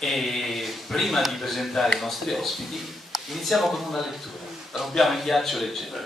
E prima di presentare i nostri ospiti, iniziamo con una lettura. Rompiamo il ghiaccio leggendo.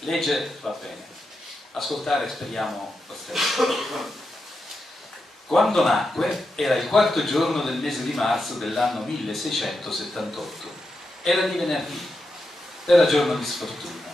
Leggere va bene, ascoltare speriamo lo stesso. Quando nacque era il quarto giorno del mese di marzo dell'anno 1678. Era di venerdì, era giorno di sfortuna.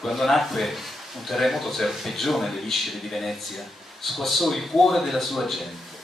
Quando nacque un terremoto serpeggione le viscere di Venezia squassò il cuore della sua gente.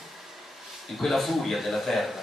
In quella furia della terra,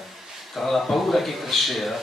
tra la paura che cresceva,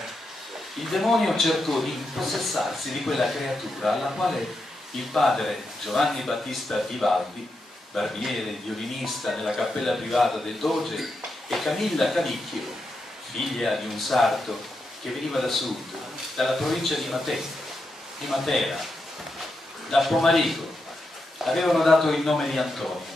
il demonio cercò di impossessarsi di quella creatura alla quale il padre Giovanni Battista Vivaldi barbiere, violinista nella cappella privata del Doge, e Camilla Canicchio, figlia di un sarto che veniva da sud, dalla provincia di Matera, di Matera da Pomarico, avevano dato il nome di Antonio,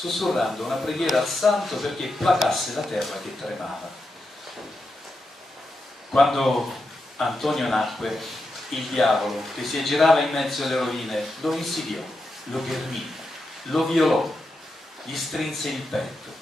sussurrando una preghiera al santo perché placasse la terra che tremava. Quando Antonio nacque, il diavolo, che si aggirava in mezzo alle rovine, lo insidiò, lo ghermì lo violò, gli strinse il petto,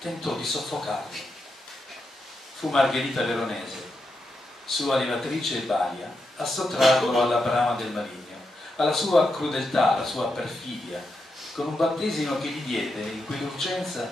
tentò di soffocarlo. Fu Margherita Veronese, sua levatrice e balia, a sottrarlo alla brama del maligno, alla sua crudeltà, alla sua perfidia, con un battesimo che gli diede in quell'urgenza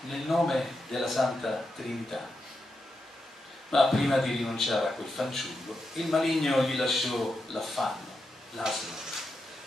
nel nome della Santa Trinità. Ma prima di rinunciare a quel fanciullo, il maligno gli lasciò l'affanno, l'asino,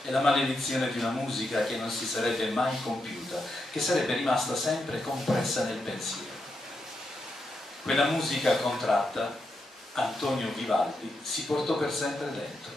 è la maledizione di una musica che non si sarebbe mai compiuta, che sarebbe rimasta sempre compressa nel pensiero. Quella musica contratta, Antonio Vivaldi si portò per sempre dentro.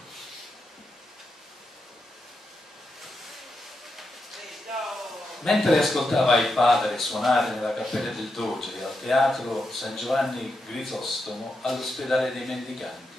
Mentre ascoltava il padre suonare nella cappella del Doge al teatro San Giovanni Grisostomo all'ospedale dei mendicanti,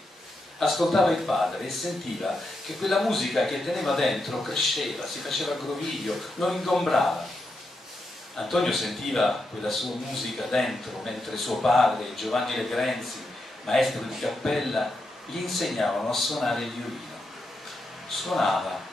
ascoltava il padre e sentiva che quella musica che teneva dentro cresceva, si faceva groviglio, lo ingombrava. Antonio sentiva quella sua musica dentro, mentre suo padre, Giovanni Legrenzi, maestro di cappella, gli insegnavano a suonare il violino. Suonava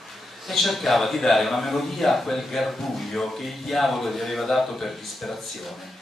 e cercava di dare una melodia a quel garbuglio che il diavolo gli aveva dato per disperazione.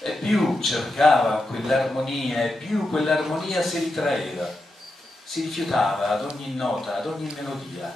E più cercava quell'armonia, e più quell'armonia si ritraeva si rifiutava ad ogni nota, ad ogni melodia.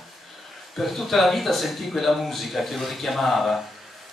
Per tutta la vita sentì quella musica che lo richiamava,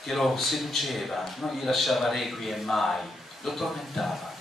che lo seduceva, non gli lasciava requiem mai, lo tormentava,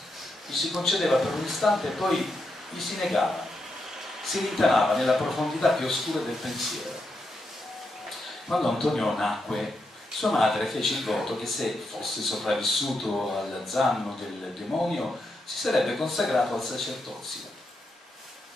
gli si concedeva per un istante e poi gli si negava, si rintanava nella profondità più oscura del pensiero. Quando Antonio nacque, sua madre fece il voto che se fosse sopravvissuto al zanno del demonio si sarebbe consacrato al sacerdozio.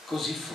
Così fu.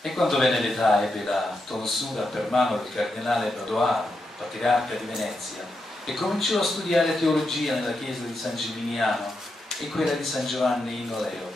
E quando venne l'età ebbe la tonsura per mano del cardinale Badoaro, patriarca di Venezia, e cominciò a studiare teologia nella chiesa di San Gimignano e quella di San Giovanni in Oleo,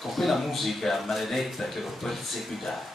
con quella musica maledetta che lo perseguitava.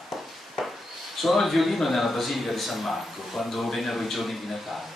Suonò il violino nella Basilica di San Marco quando vennero i giorni di Natale.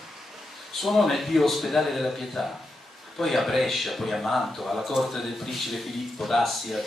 Suonò nel Pio Ospedale della Pietà, poi a Brescia, poi a Mantova, alla corte del principe Filippo d'Assia,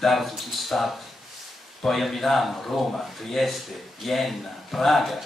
Darmstadt, poi a Milano, Roma, Trieste, Vienna, Praga,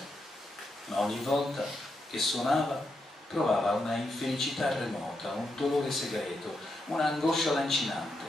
ma ogni volta che suonava provava una infelicità remota, un dolore segreto, un'angoscia lancinante.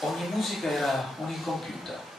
Ogni musica era un'incompiuta,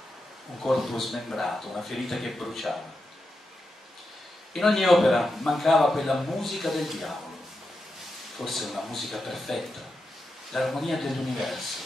un corpo smembrato, una ferita che bruciava. In ogni opera mancava quella musica del diavolo forse una musica perfetta, l'armonia dell'universo,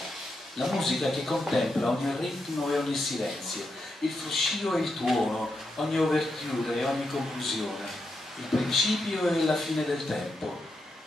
la musica che contempla ogni ritmo e ogni silenzio, il fruscio e il tuono, ogni ouverture e ogni conclusione, il principio e la fine del tempo,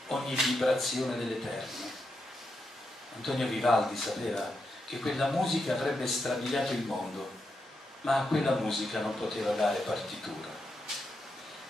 ogni vibrazione dell'eterno. Antonio Vivaldi sapeva che quella musica avrebbe strabiliato il mondo, ma a quella musica non poteva dare partitura.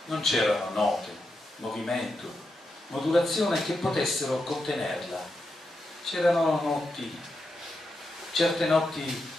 Non c'erano note, movimento, modulazione che potessero contenerla. C'erano notti, certe notti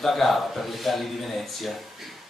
vagava per le calli di Venezia,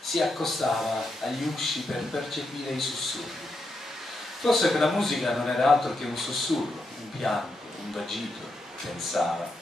si accostava agli usci per percepire i sussurri. Forse quella musica non era altro che un sussurro, un pianto, un vagito, pensava.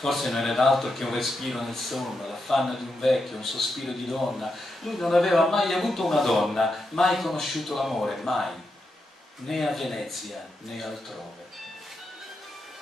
Forse non era altro che un respiro nel sonno, l'affanno di un vecchio, un sospiro di donna. Lui non aveva mai avuto una donna, mai conosciuto l'amore, mai né a Venezia né altrove.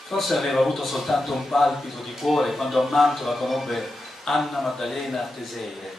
Forse aveva avuto soltanto un palpito di cuore quando a Mantova conobbe Anna Maddalena Teseire,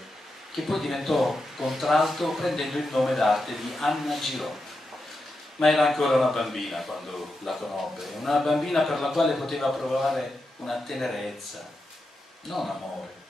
che poi diventò contralto prendendo il nome d'arte di Anna Girò. Ma era ancora una bambina quando la conobbe, una bambina per la quale poteva provare una tenerezza, non amore.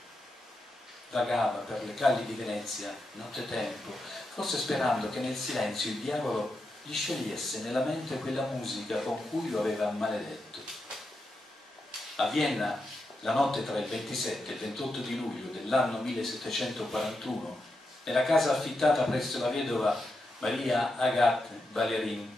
Vagava per le calli di Venezia nottetempo, forse sperando che nel silenzio il diavolo gli sciogliesse nella mente quella musica con cui lo aveva maledetto. A Vienna, la notte tra il 27 e il 28 di luglio dell'anno 1741, nella casa affittata presso la vedova Maria Agathe Ballerini,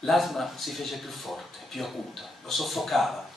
l'asma si fece più forte, più acuta, lo soffocava.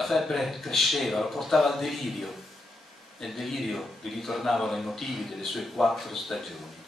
La febbre cresceva, lo portava al delirio. Nel delirio vi ritornavano i motivi delle sue quattro stagioni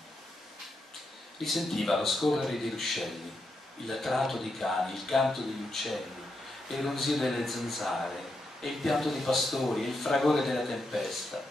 risentiva lo scorrere dei ruscelli, il trato dei cani, il canto degli uccelli, il ronzio delle zanzare, e il pianto dei pastori, il fragore della tempesta,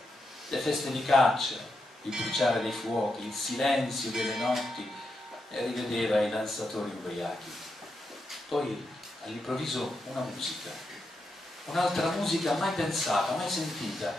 le feste di caccia, il bruciare dei fuochi, il silenzio delle notti, e rivedeva i danzatori ubriachi. Poi all'improvviso una musica, un'altra musica mai pensata, mai sentita,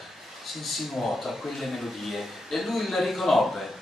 si insinuò tra quelle melodie e lui la riconobbe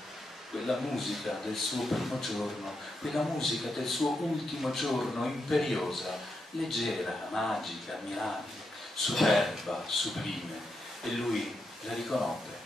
quella musica del suo primo giorno, quella musica del suo ultimo giorno, imperiosa, leggera, magica, mirabile, superba, sublime. E lui la riconobbe.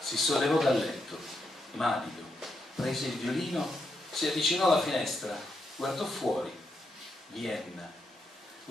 Si sollevò dal letto, malido, prese il violino, si avvicinò alla finestra, guardò fuori, Vienna,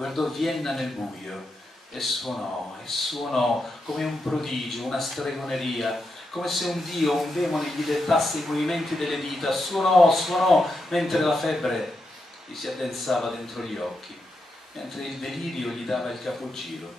guardò Vienna nel buio e suonò, e suonò come un prodigio, una stregoneria, come se un dio, un demone gli dettasse i movimenti delle dita, suonò, suonò, mentre la febbre gli si addensava dentro gli occhi, mentre il delirio gli dava il capogiro.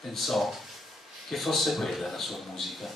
Pensò che fosse quella la sua musica,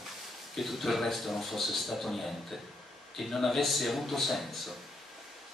che tutto il resto non fosse stato niente, che non avesse avuto senso,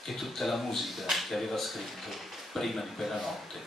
che tutta la musica che aveva scritto prima di quella notte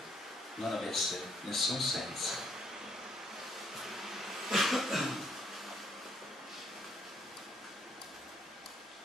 non avesse nessun senso.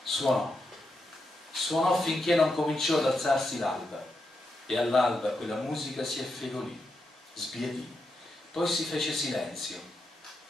Suonò, suonò finché non cominciò ad alzarsi l'alba e all'alba quella musica si affievolì, sbiadì, poi si fece silenzio,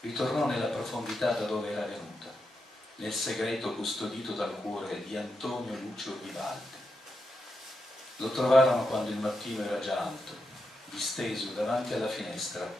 ritornò nella profondità da dove era venuta, nel segreto custodito dal cuore di Antonio Lucio Vivaldi. Lo trovarono quando il mattino era già alto, disteso davanti alla finestra.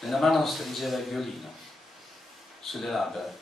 Nella mano stringeva il violino, sulle labbra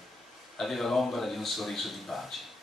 aveva l'ombra di un sorriso di pace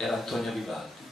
era Antonio Vivaldi,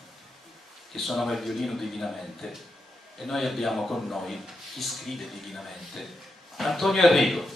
che suonava il violino divinamente e noi abbiamo con noi chi scrive divinamente, Antonio Enrico.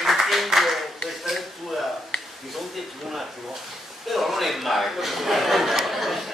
Intendo questa lettura, mi sono detto un attimo, però non è male,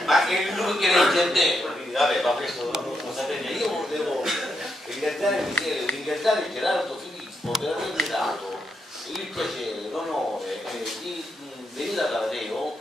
ma che lui che legge a te, vabbè, ma questo lo sapete, io volevo ringraziare, ringraziare Gerardo Filippo per avermi dato il piacere, l'onore eh, di mh, venire a Taladeo,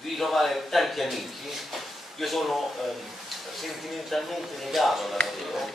di ritrovare tanti amici. Io sono eh, sentimentalmente legato a Taladeo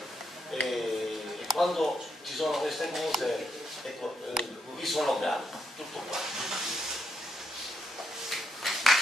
e, e, quando ci sono queste cose, ecco, eh, vi sono grato. Tutto qua.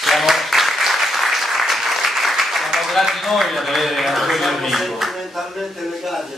Siamo, siamo grati noi ad avere Antonio Enrico. Sentimentalmente legati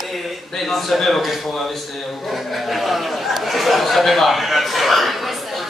e, beh, non sapevo che fu aveste avuto un... non sapevamo.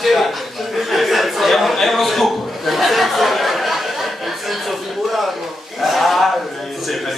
È, un, è uno scoop. Il senso figurato. Ah, sì, per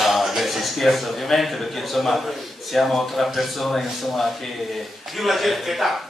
No, beh, si scherza ovviamente perché insomma siamo tra persone insomma, che... Di una certa età.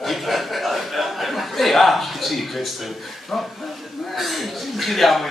Beh, ah, sì, questo... No? Giriamo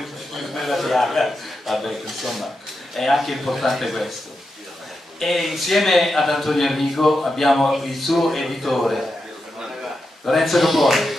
nella piaga. Vabbè, insomma, è anche importante questo. E insieme ad Antonio Enrico abbiamo il suo editore, Lorenzo Coponi.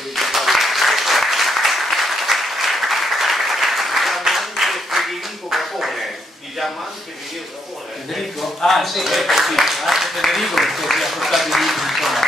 Federico? Ah sì, ecco sì, anche Federico perché si ha portato i libri, insomma.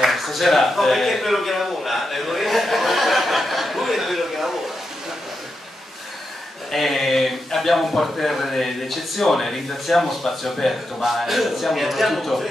Eh, stasera... No, perché è quello che lavora, lui è quello che lavora. Eh, abbiamo un portiere d'eccezione, ringraziamo Spazio Aperto, ma ringraziamo soprattutto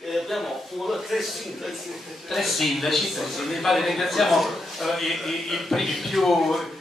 eh, abbiamo uno, tre sindaci. Tre sindaci, tre sindaci. ringraziamo eh, il, il, il, più,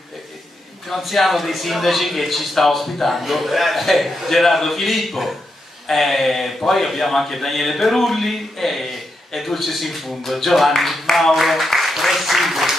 più, anziano dei sindaci che ci sta ospitando, eh, Gerardo Filippo. Eh, poi abbiamo anche Daniele Perulli e, e Dulce Sinfundo, Giovanni Mauro, tre sindaci.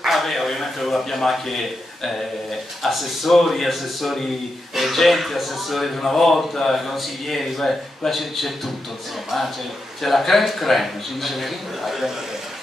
Ah beh, ovviamente abbiamo anche eh, assessori, assessori reggenti, assessori di una volta, consiglieri, qua, c'è, tutto insomma, eh, c'è, la creme creme, ci dice la creme creme.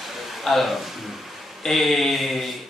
Allora, e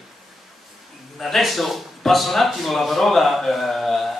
adesso passo un attimo la parola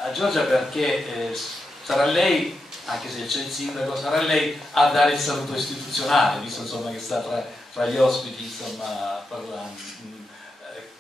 eh, a Giorgia perché eh, sarà lei, anche se c'è il sindaco, sarà lei a dare il saluto istituzionale, visto insomma, che sta tra, tra gli ospiti insomma, parlando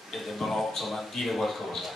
che debbono insomma, dire qualcosa.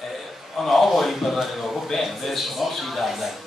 Eh, o no, vuoi parlare dopo? Bene, adesso no? Sì, dai, dai.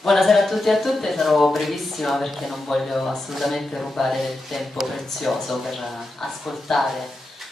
Buonasera a tutti e a tutte, sarò brevissima perché non voglio assolutamente rubare del tempo prezioso per ascoltare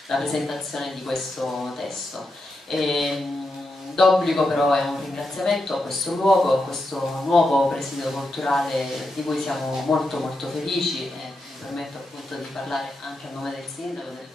la presentazione di questo testo. Ehm, d'obbligo però è un ringraziamento a questo luogo, a questo nuovo presidio culturale di cui siamo molto molto felici e mi permetto appunto di parlare anche a nome del sindaco, del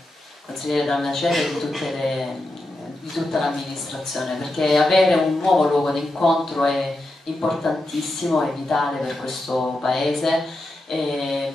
consigliere Dalmacere e di, di tutta l'amministrazione, perché avere un nuovo luogo di incontro è importantissimo, è vitale per questo Paese. E,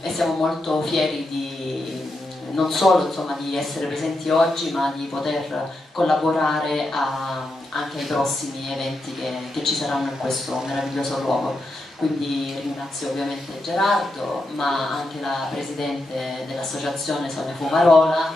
e siamo molto fieri di, non solo insomma, di essere presenti oggi, ma di poter collaborare a, anche ai prossimi eventi che, che ci saranno in questo meraviglioso luogo. Quindi ringrazio ovviamente Gerardo, ma anche la presidente dell'associazione Sonia Fumarola,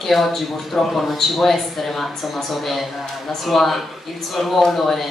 che oggi purtroppo non ci può essere, ma insomma so che la, sua, il suo ruolo è,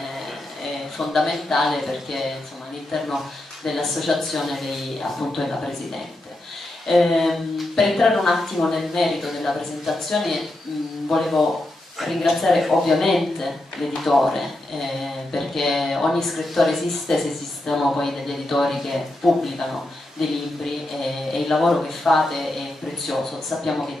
è fondamentale perché all'interno dell'associazione lei appunto è la presidente. Eh, per entrare un attimo nel merito della presentazione mh, volevo ringraziare ovviamente l'editore eh, perché ogni scrittore esiste se esistono poi degli editori che pubblicano dei libri e, e il lavoro che fate è prezioso, sappiamo che è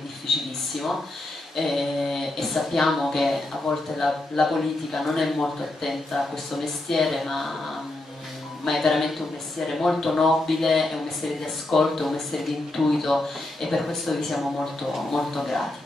difficilissimo eh, e sappiamo che a volte la, la, politica non è molto attenta a questo mestiere ma, ma è veramente un mestiere molto nobile, è un mestiere di ascolto, un mestiere di intuito e per questo vi siamo molto, molto grati.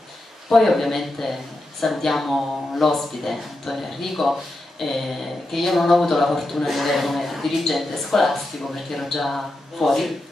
Poi ovviamente salutiamo l'ospite Antonio Enrico eh, che io non ho avuto la fortuna di avere come dirigente scolastico perché ero già fuori.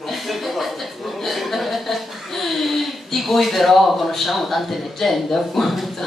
Di cui però conosciamo tante leggende appunto.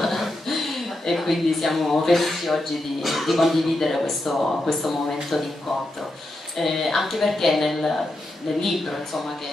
E quindi siamo felici oggi di, di condividere questo, questo, momento di incontro. Eh, anche perché nel, nel libro insomma, che,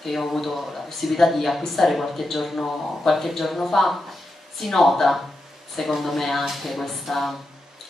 che, ho avuto la possibilità di acquistare qualche giorno, qualche giorno fa si nota secondo me anche questa,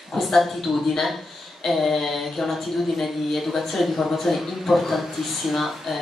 questa attitudine eh, che è un'attitudine di educazione e di formazione importantissima eh,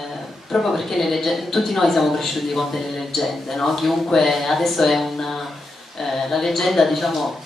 proprio perché leggende, tutti noi siamo cresciuti con delle leggende no? chiunque adesso è una eh, la leggenda diciamo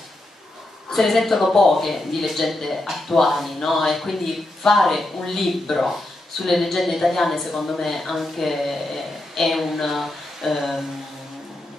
se ne sentono poche di leggende attuali no? e quindi fare un libro sulle leggende italiane secondo me anche è un um,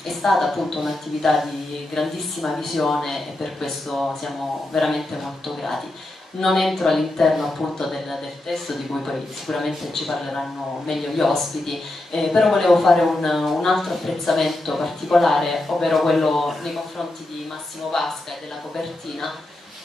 è stata appunto un'attività di grandissima visione e per questo siamo veramente molto grati. Non entro all'interno appunto del, del, testo di cui poi sicuramente ci parleranno meglio gli ospiti, eh, però volevo fare un, un, altro apprezzamento particolare, ovvero quello nei confronti di Massimo Pasca e della copertina.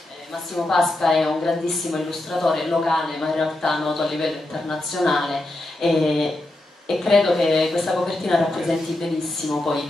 Eh, Massimo Pasca è un grandissimo illustratore locale ma in realtà noto a livello internazionale e e credo che questa copertina rappresenti benissimo poi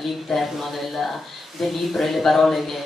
l'interno del, del, libro e le parole che,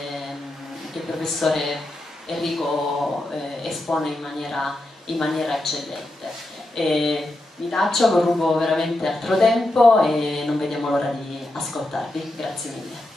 che il professore Enrico eh, espone in maniera, in maniera eccellente. E mi taccio, non rubo veramente altro tempo e non vediamo l'ora di ascoltarvi. Grazie mille.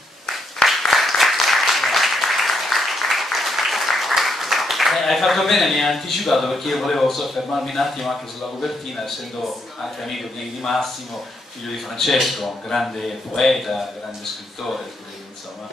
Hai fatto bene, mi hai anticipato perché io volevo soffermarmi un attimo anche sulla copertina, essendo anche amico di, Massimo, figlio di Francesco, grande poeta, grande scrittore, insomma,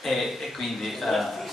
e, e quindi... Uh,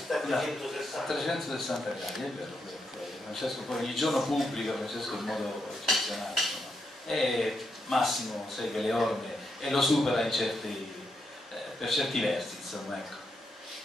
360 gradi, è vero, Francesco poi ogni giorno pubblica, Francesco in modo eccezionale, insomma. E, Massimo segue le orme e lo supera certi, eh, per certi versi, insomma, ecco.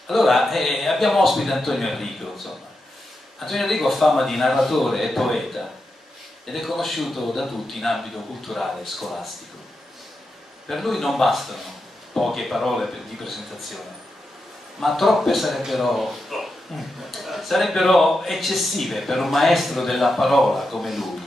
Allora, eh, abbiamo ospite Antonio Enrico, insomma. Antonio Enrico ha fama di narratore e poeta ed è conosciuto da tutti in ambito culturale e scolastico. Per lui non bastano poche parole di presentazione, ma troppe sarebbero, sarebbero eccessive per un maestro della parola come lui.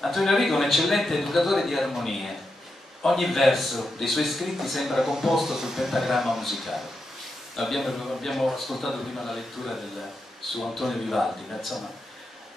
Antonio Enrico è un eccellente educatore di armonie. Ogni verso dei suoi scritti sembra composto sul pentagramma musicale. Abbiamo, abbiamo ascoltato prima la lettura del, su Antonio Vivaldi, ma insomma,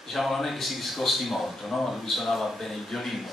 diciamo non è che si discosti molto, no? lui suonava bene il violino,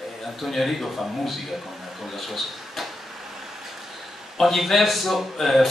e Antonio Enrico fa musica con, con la sua ogni verso eh,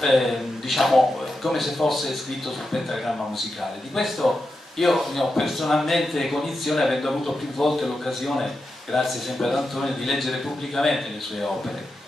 eh, diciamo come se fosse scritto sul pentagramma musicale di questo io ne ho personalmente cognizione avendo avuto più volte l'occasione grazie sempre ad Antonio di leggere pubblicamente le sue opere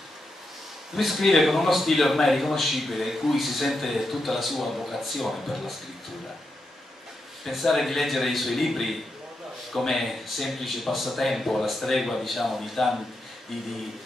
lui scrive con uno stile ormai riconoscibile in cui si sente tutta la sua vocazione per la scrittura pensare di leggere i suoi libri come semplice passatempo alla stregua diciamo di tanti di, di,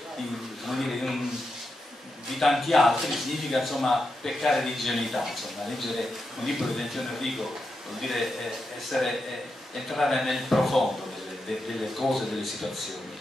di, tanti altri significa insomma peccare di ingenuità, insomma, leggere un libro di Antonio Enrico vuol dire eh, essere, eh, entrare nel profondo delle, de, delle cose, delle situazioni.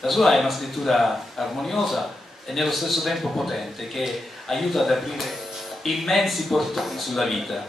La sua è una scrittura armoniosa e nello stesso tempo potente che aiuta ad aprire immensi portoni sulla vita,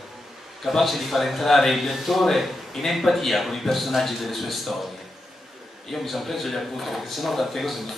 capace di far entrare il lettore in empatia con i personaggi delle sue storie. Io mi sono preso gli appunti perché sennò tante cose non...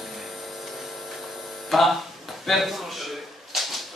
Ma per conoscere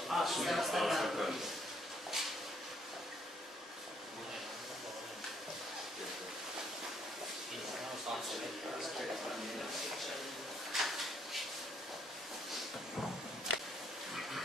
ah,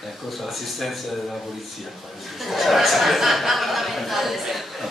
è corsa l'assistenza della polizia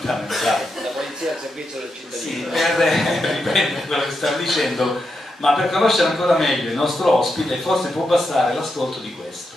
la polizia al servizio del cittadino sì, per riprendere quello che stavo dicendo ma per conoscere ancora meglio il nostro ospite forse può bastare l'ascolto di questo.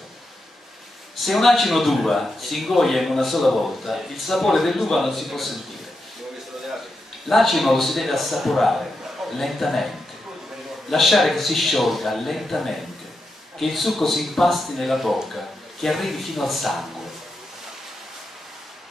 Se un acino d'uva si ingoglia in una sola volta, il sapore dell'uva non si può sentire. L'acino lo si deve assaporare lentamente, lasciare che si sciolga lentamente, che il succo si impasti nella bocca, che arrivi fino al sangue.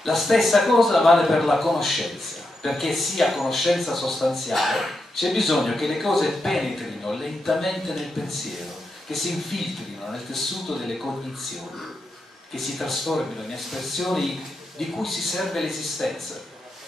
La stessa cosa vale per la conoscenza, perché sia conoscenza sostanziale c'è bisogno che le cose penetrino lentamente nel pensiero, che si infiltrino nel tessuto delle cognizioni, che si trasformino in espressioni di cui si serve l'esistenza,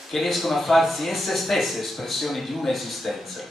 che riescono a farsi esse stesse espressioni di una esistenza.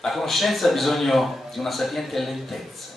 La conoscenza ha bisogno di una sapiente lentezza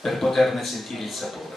per poterne sentire il sapore.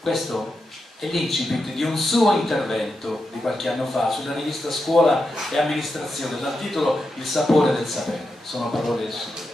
Questo è l'incipit di un suo intervento di qualche anno fa sulla rivista Scuola e Amministrazione dal titolo Il sapore del sapere. Sono parole sue.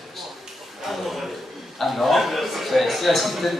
Ah no? Cioè, si è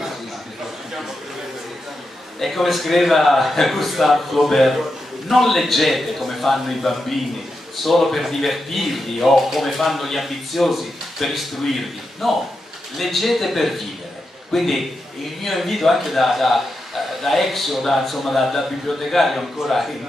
E come scriveva Gustave Flaubert, non leggete come fanno i bambini solo per divertirvi o come fanno gli ambiziosi per istruirvi. No, leggete per vivere. Quindi il mio invito anche da, da da ex o da, insomma, da, da bibliotecario ancora in,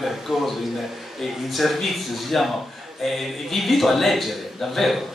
in, in servizio, diciamo, eh, vi invito a leggere, davvero.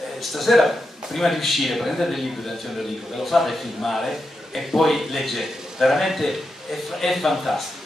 Eh, stasera, prima di uscire, prendete il libro di Antonio Rico, ve lo fate filmare e poi leggetelo. Veramente è, è fantastico.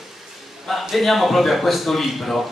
Ma veniamo proprio a questo libro,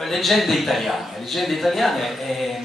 eh, Leggende italiane. Leggende italiane è,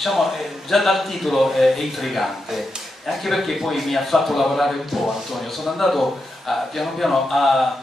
è, diciamo, già dal titolo è intrigante. Anche perché poi mi ha fatto lavorare un po' Antonio, sono andato a, piano piano a, a,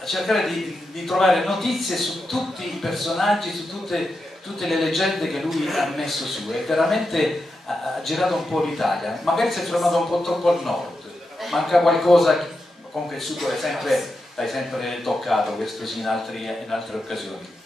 a cercare di, di, trovare notizie su tutti i personaggi, su tutte, tutte, le leggende che lui ha messo su. E veramente ha, ha girato un po' l'Italia, magari si è fermato un po' troppo al nord, manca qualcosa, comunque il sud l'hai sempre, sempre, toccato, questo sì in, altri, in altre occasioni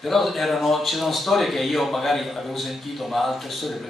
però erano, c'erano storie che io magari avevo sentito ma altre storie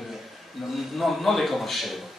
non, non, non le conoscevo.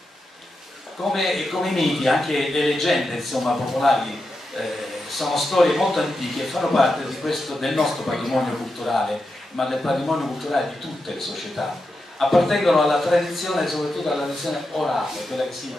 Come, come, i miti, anche le leggende insomma, popolari eh, sono storie molto antiche e fanno parte questo, del nostro patrimonio culturale ma del patrimonio culturale di tutte le società. Appartengono alla tradizione, soprattutto alla tradizione orale, quella che si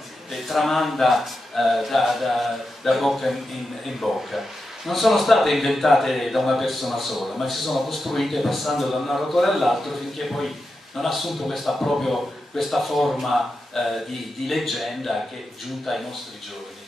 tramanda eh, da, da, da, bocca in, in, in bocca non sono state inventate da una persona sola, ma si sono costruite passando da un narratore all'altro finché poi non ha assunto questa, proprio, questa forma eh, di, di, leggenda che è giunta ai nostri giorni.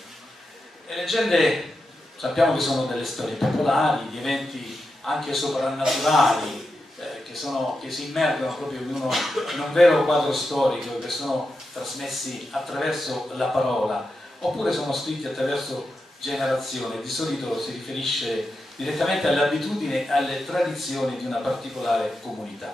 Le leggende sappiamo che sono delle storie popolari, di eventi anche soprannaturali, eh, che, sono, che, si immergono proprio in, uno, in un vero quadro storico, che sono trasmessi attraverso la parola, oppure sono scritti attraverso generazioni, di solito si riferisce direttamente alle abitudini e alle tradizioni di una particolare comunità.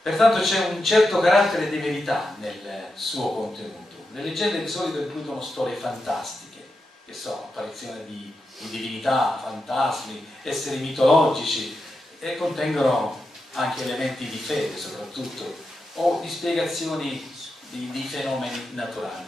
Pertanto c'è un certo carattere di verità nel suo contenuto. Le leggende di solito includono storie fantastiche, che sono apparizioni di, di divinità, fantasmi, esseri mitologici e contengono anche elementi di fede soprattutto o di spiegazioni di, di fenomeni naturali.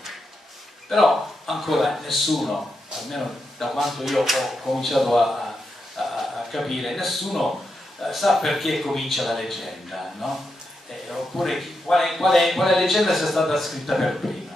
Però ancora nessuno, almeno da quanto io ho cominciato a, a, a capire, nessuno eh, sa perché comincia la leggenda, no? eh, oppure quale, quale, quale leggenda sia stata scritta per prima.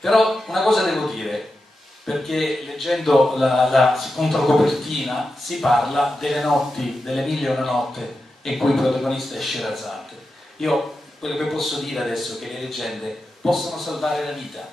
Però una cosa devo dire, perché leggendo la, la controcopertina si parla delle notti, delle mille e una notte in cui il protagonista è Sherazade. Io quello che posso dire adesso è che le leggende possono salvare la vita.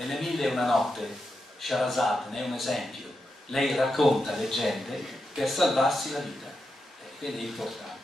Nelle mille e una notte Sherazade ne è un esempio. Lei racconta leggende per salvarsi la vita. Quindi è importante.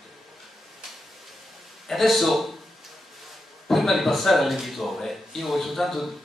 E adesso, prima di passare all'editore, io voglio soltanto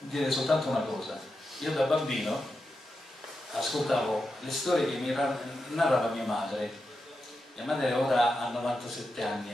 dire soltanto una cosa. Io da bambino ascoltavo le storie che mi narrava mia madre. Mia madre ora ha 97 anni,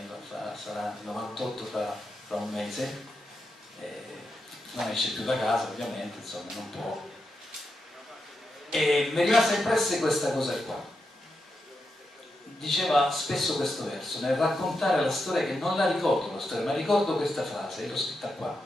sarà 98 fra, fra un mese, non esce più da casa ovviamente, insomma, non può. E mi è rimasta impressa questa cosa qua diceva spesso questo verso, nel raccontare la storia che non la ricordo la storia, ma ricordo questa frase, l'ho scritta qua.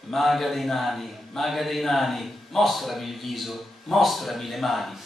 Maga dei nani, maga dei nani, mostrami il viso, mostrami le mani.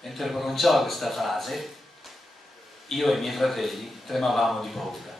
Mentre pronunciava questa frase, io e i miei fratelli tremavamo di paura.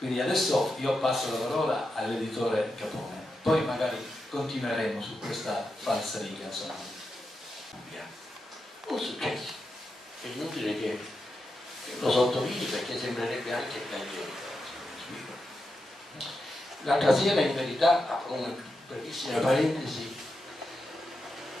Quindi adesso io passo la parola all'editore Capone, poi magari continueremo su questa falsa riga. Insomma. Un successo è inutile che lo sottolinei perché sembrerebbe anche bello. L'altra sera in verità, una brevissima parentesi,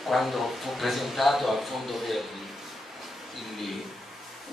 quando fu presentato al Fondo Verdi il,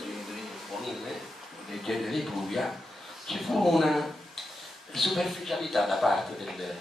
il volume Leggende di Puglia, ci fu una superficialità da parte del,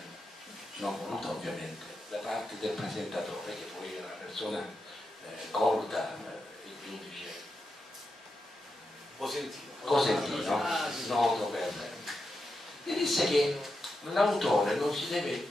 non voluta ovviamente, da parte del presentatore, che poi era una persona eh, colta, giudice Cosentino, Cosentino noto per mi disse che l'autore non si deve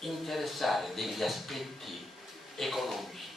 interessare degli aspetti economici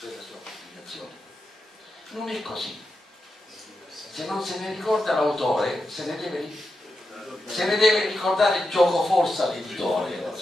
della sua pubblicazione. Non è così. Se non se ne ricorda l'autore, se ne deve, se ne deve ricordare il gioco forza l'editore.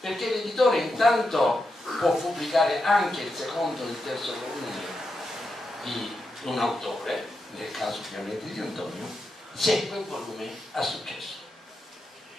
Perché l'editore intanto può pubblicare anche il secondo e il terzo volume di un autore, nel caso ovviamente di Antonio, se quel volume ha successo.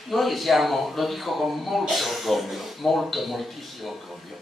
Noi siamo, lo dico con molto orgoglio, molto, moltissimo orgoglio,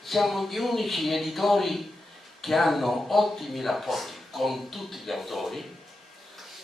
siamo gli unici editori che hanno ottimi rapporti con tutti gli autori,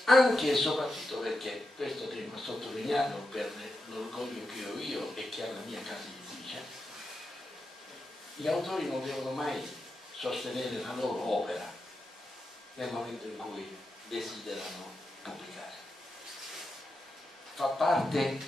anche e soprattutto perché, questo tengo a sottolinearlo per l'orgoglio che ho io e che ha la mia casa editrice, gli autori non devono mai sostenere la loro opera nel momento in cui desiderano pubblicare. Fa parte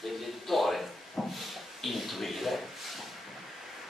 dell'editore intuire,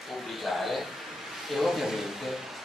pubblicare e ovviamente,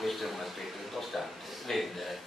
questo è un aspetto importante, vendere.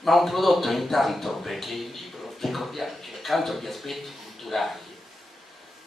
Ma un prodotto intanto, perché il libro, ricordiamoci, accanto agli aspetti culturali,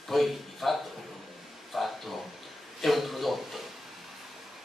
poi di fatto è un, fatto, è un prodotto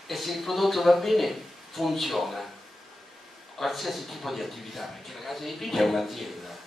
e se il prodotto va bene funziona qualsiasi tipo di attività perché la casa editrice è un'azienda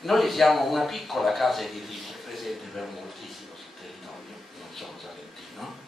noi siamo una piccola casa editrice presente per moltissimo sul territorio non solo salentino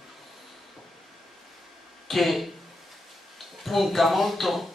che punta molto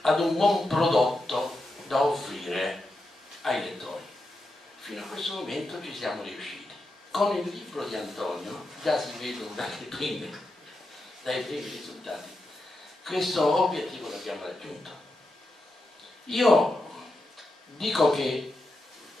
ad un buon prodotto da offrire ai lettori. Fino a questo momento ci siamo riusciti. Con il libro di Antonio, già si vedono dai primi, dai primi risultati, questo obiettivo l'abbiamo raggiunto. Io dico che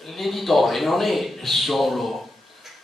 l'editore non è solo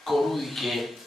colui che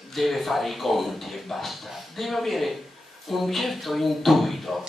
deve fare i conti e basta, deve avere un certo intuito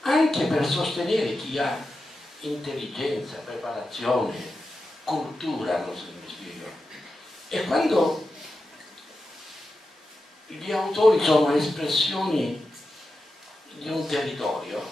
anche per sostenere chi ha intelligenza, preparazione, cultura, non so se mi spiego. E quando gli autori sono espressioni di un territorio,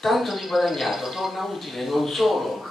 tanto di guadagnato torna utile non solo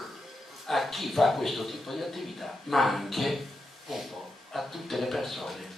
a chi fa questo tipo di attività, ma anche un po' a tutte le persone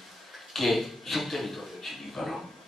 che sul territorio ci vivono.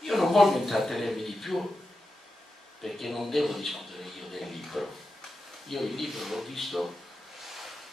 Io non voglio intrattenermi di più perché non devo discutere io del libro. Io il libro l'ho visto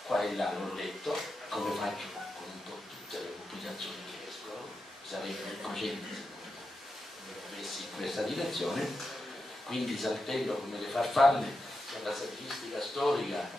qua e là, l'ho letto, come faccio con tutte le pubblicazioni che escono, sarebbero incoscienti se non avessi in questa direzione, quindi saltello come le farfalle dalla saggistica storica,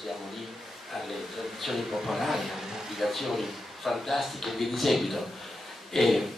siamo lì alle tradizioni popolari, alle pubblicazioni fantastiche e via di seguito. E,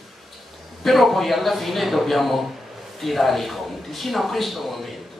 però poi alla fine dobbiamo tirare i conti. Sino a questo momento,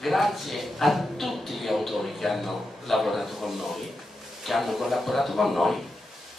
grazie a tutti gli autori che hanno lavorato con noi, che hanno collaborato con noi,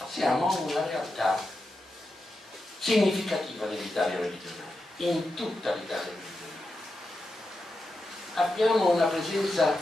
siamo una realtà significativa dell'Italia meridionale, in tutta l'Italia meridionale. Abbiamo una presenza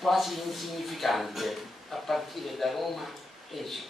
quasi insignificante a partire da Roma e su.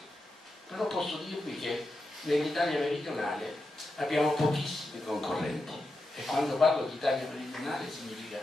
Però posso dirvi che nell'Italia meridionale abbiamo pochissimi concorrenti e quando parlo di Italia meridionale significa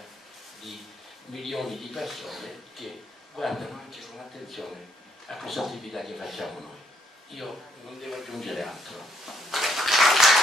di milioni di persone che guardano anche con attenzione a questa attività che facciamo noi. Io non devo aggiungere altro.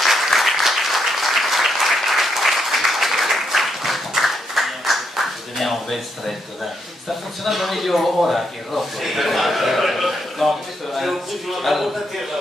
Teniamo ben stretto, dai. Sta funzionando meglio ora che rotto. No, questo è... una volta a terra,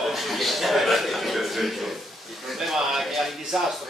il problema è che al disastro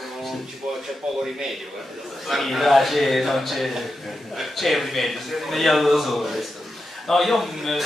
c'è poco rimedio. guarda. Sì, c'è, c'è un rimedio, si è rimediato da solo questo. No, io mm,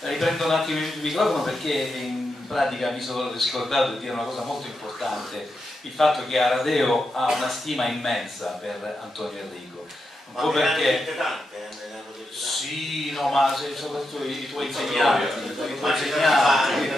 riprendo un attimo il microfono perché in pratica mi sono riscordato di dire una cosa molto importante, il fatto che Aradeo ha una stima immensa per Antonio Enrico. Un Ma po' hanno perché... tante, eh. Sì, no, ma soprattutto i, i tuoi insegnanti, i tuoi insegnanti.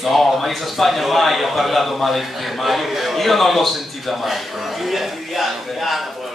No, Marisa Spagna mai ha parlato male di te, ma io, io non l'ho sentita mai. Giulia- Giuliano, Giuliana, poi.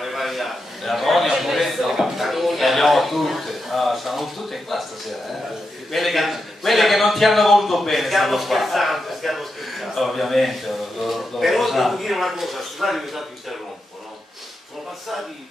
La Tonia pure, no, le abbiamo tutte, ah, stanno tutte in qua stasera. Eh. Quelle, che, quelle che non ti hanno voluto bene Stiamo scherzando, stiamo scherzando. Ovviamente, lo, lo, lo, Però devo dire una cosa, scusate che tanto interrompo, no? Sono passati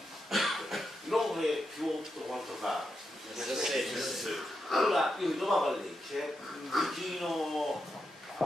9 più 8 quanto fa? 17. Allora io mi trovavo a Lecce, vicino eh,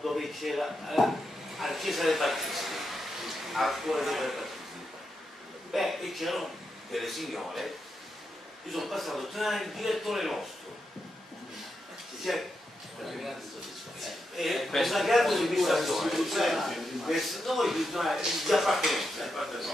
dove c'era, eh, alla chiesa dei Battisti, alla scuola dei Battisti. Beh, e c'erano delle signore, io sono passato tra il direttore nostro. Cioè, e Questo- una grande soddisfazione, cioè, per noi bisogna- di appartenenza,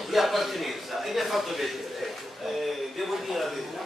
di appartenenza e mi ha fatto piacere, ecco. Eh, devo dire la verità.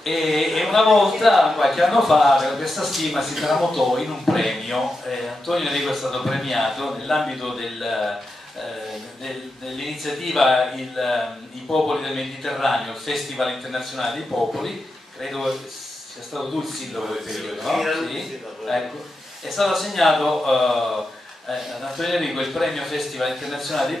E, e una volta, qualche anno fa, per questa stima si tramutò in un premio. eh, Antonio Enrico è stato premiato nell'ambito del, eh, del- dell'iniziativa il, eh, I Popoli del Mediterraneo, il Festival Internazionale dei Popoli. Credo sia stato tu il sindaco del periodo, no? Sì, era lui il Sì. sindaco. Ecco. È stato assegnato eh, eh, ad Antonio Enrico il premio Festival Internazionale dei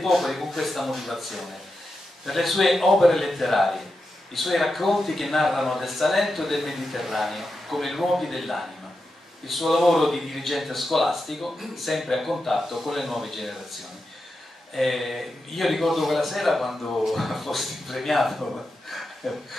Popoli con questa motivazione per le sue opere letterarie, i suoi racconti che narrano del Salento e del Mediterraneo come luoghi dell'anima, il suo lavoro di dirigente scolastico sempre a contatto con le nuove generazioni. Eh, io ricordo quella sera quando fosti premiato,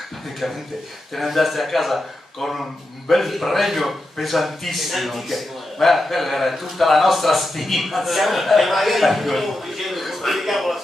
praticamente te ne andasti a casa con un, bel premio pesantissimo, Pesantissimo, eh. Beh, quella era tutta la nostra stima. E magari io dicendo.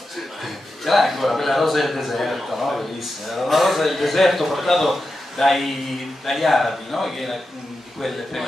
Ce l'hai ancora quella rosa del deserto, no? Bellissima. Era una rosa del deserto portato dai, dagli arabi, no? Che era, mh, di quelle prime,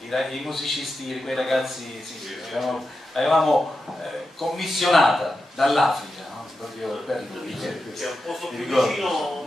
i, i musicisti, quei ragazzi, sì, sì, avevamo, avevamo, eh, commissionata dall'Africa, no? proprio per lui. C'è un posto più vicino.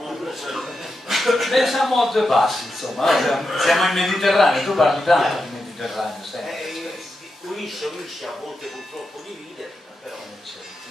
Beh, siamo a due passi, insomma, siamo, siamo in Mediterraneo, tu parli tanto di Mediterraneo, sempre. Eh, unisce, unisce, a volte purtroppo divide, però Eh, certo.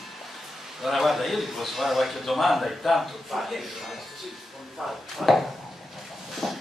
Allora guarda, io ti posso fare qualche domanda intanto. fai, sì, fai, fai.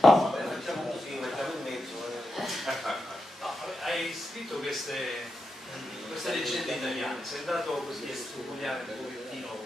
Vabbè, facciamo così, mettiamo in mezzo. eh. No, hai scritto queste, queste leggende italiane, sei andato così a studiare un pochettino,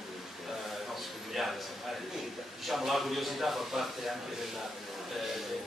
eh, no, studiare, insomma, eh, diciamo la curiosità fa parte anche della, eh,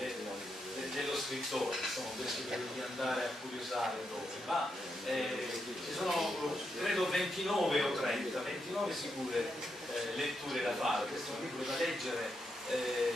dello scrittore, insomma, questo di andare a curiosare dove, ma eh, ci sono credo 29 o 30, 29 sicure eh, letture da fare, questo è un libro da leggere, eh,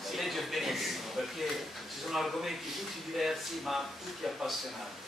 si legge benissimo perché ci sono argomenti tutti diversi ma tutti appassionanti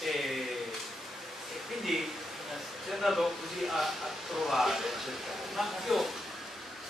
e, e quindi eh, sei andato così a, a trovare, a cercare, ma io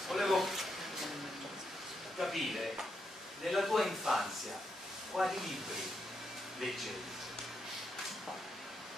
volevo mm, capire nella tua infanzia quali libri leggevi?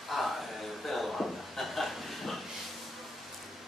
Ah, eh, bella domanda.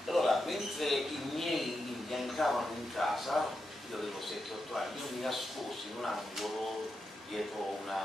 allora, mentre i miei imbiancavano in casa, io avevo 7-8 anni, io mi nascosi in un angolo dietro una-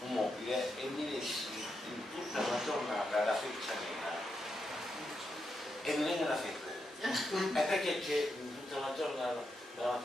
un mobile e mi lessi in tutta una giornata la freccia nera. E mi venne la febbre. E perché c'è tutta una giornata la-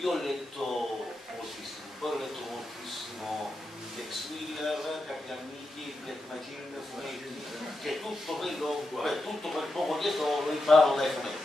io ho letto moltissimo, poi ho letto moltissimo Lex Wheeler, Capitaniti, Black Machine, fumetti, che tutto quello, beh, tutto quel poco che so lo imparo dai fumetti,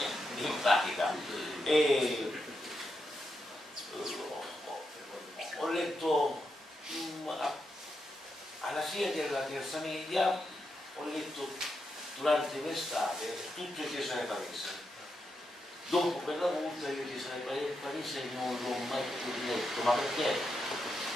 eh, in pratica. E, ho- letto mm, alla fine della terza media, ho letto durante l'estate tutto il Cesare Pavese. Dopo quella volta io Cesare Pa- Pavese non l'ho mai più letto, ma perché?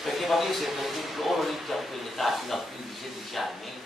Perché Pavese per esempio o lo leggi a quell'età fino a più di 16 anni,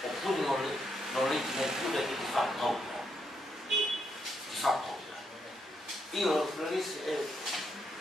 oppure non, le- non leggi mai più perché ti fa paura. Ti fa paura. Io lo lessi e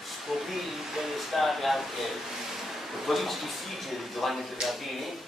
scoprì in quell'estate anche il Provincia difficile di Giovanni Ferrapini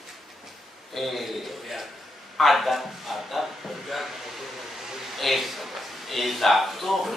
e Adda, Adda, es- esatto,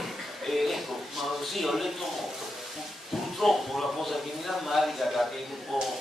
e ecco, ma sì, ho letto molto. Purtroppo la cosa che mi rammarica è che dopo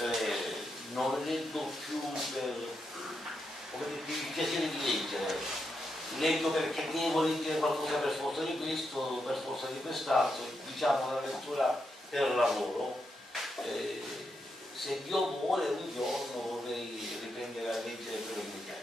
eh, non leggo più per, per il piacere di leggere. Leggo perché devo leggere qualcosa per forza di questo, per forza di quest'altro, diciamo una lettura per lavoro. Eh, se Dio vuole un giorno vorrei riprendere a leggere quello che mi piace.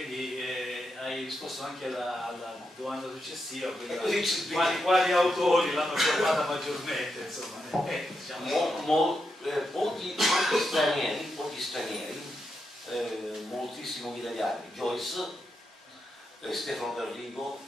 Quindi eh, hai risposto anche alla, alla domanda successiva, quella, E spieghi. quali, quali autori l'hanno formata maggiormente, insomma. Eh, diciamo, Mo- mo- eh, pochi, pochi stranieri, pochi stranieri, eh, moltissimi italiani, Joyce, eh, Stefano D'Arrigo,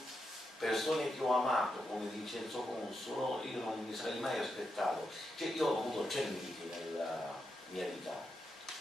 persone che ho amato come Vincenzo Consolo, io non mi sarei mai aspettato. Cioè, io ho avuto tre miti nella mia vita.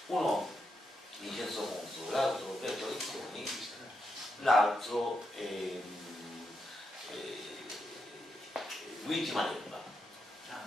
Uno Vincenzo Consolo, l'altro Roberto Lezioni, l'altro ehm, eh, Luigi Manemba ah,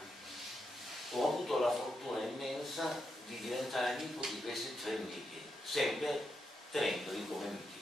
ho avuto la fortuna immensa di diventare amico di questi tre amici, sempre tenendoli come amici.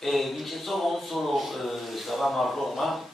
E Vincenzo Consolo, eh, stavamo a Roma,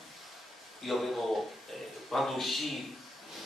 io avevo, eh, quando uscì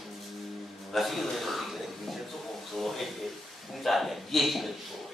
mh, la fine delle righe di Vincenzo Consolo ebbe in Italia 10 lettori.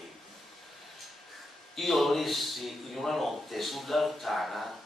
Io lo lessi in una notte sull'altana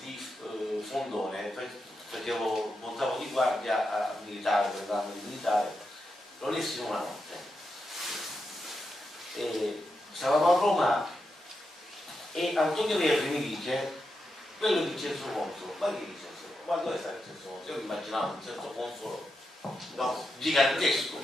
di eh, Fondone, per- perché ero, montavo di guardia a militare, per l'anno di militare, lo lessi in una notte. E stavamo a Roma e Antonio Verri mi dice, quello è Vincenzo Consolo, ma chi è Vincenzo? Ma dove sta Vincenzo Consolo? Io mi immaginavo Vincenzo Consolo, no, gigantesco.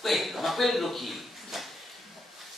Quello, ma quello chi?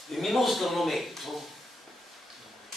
E mi mostra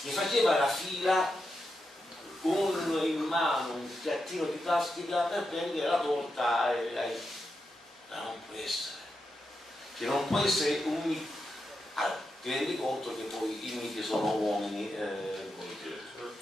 che faceva la fila con in mano un piattino di plastica per prendere la torta ai, ai- ma non può essere che non può essere un mito allora, ti rendi conto che poi i miti sono uomini eh,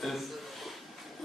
eh,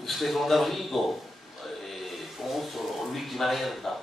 Stefano D'Arrigo eh, Consolo, Luigi Manerba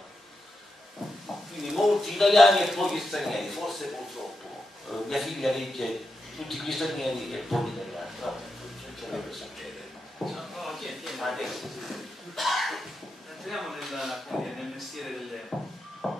quindi molti italiani e pochi stranieri forse purtroppo Eh, mia figlia legge tutti gli stranieri e poi italiani. Vabbè, non succede. No, no, tieni, tieni. Adesso- Entriamo nel, nel mestiere delle,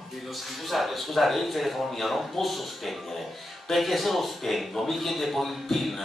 dello scrittore. Scusate, scusate, io il telefono mio non posso spegnere, perché se lo spengo mi chiede poi il PIN.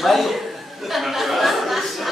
Ma io,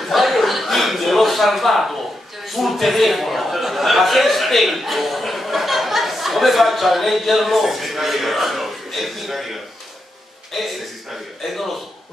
ma io il PIN l'ho salvato sul telefono, ma se è spento, come faccio a leggerlo? No, se E scarica, se si scarica. e non lo so.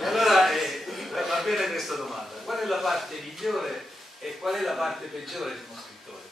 Allora eh, va bene questa domanda. Qual è la parte migliore e qual è la parte peggiore di uno scrittore?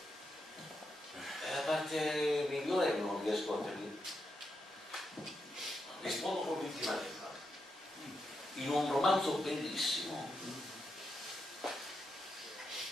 La parte migliore non riesco a capire. Rispondo con l'ultima leva. In un romanzo bellissimo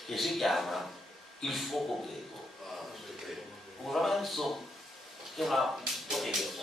che si chiama Il fuoco greco. Un romanzo che è una potenza.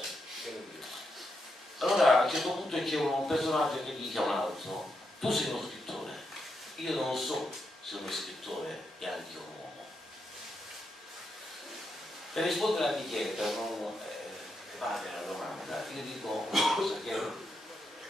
Allora a un certo punto c'è un personaggio che dice a un altro, tu sei uno scrittore, io non so se uno scrittore è anche un uomo. Per rispondere a Michele, per non eh, evadere la domanda, io dico una cosa che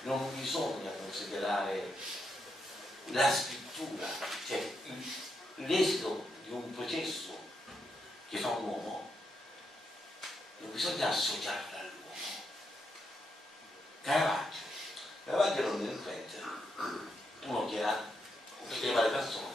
non bisogna considerare la scrittura, cioè l'esito di un processo che fa un uomo, non bisogna associarla all'uomo. Caravaggio. Caravaggio era un delinquente, uno che era uccideva le persone,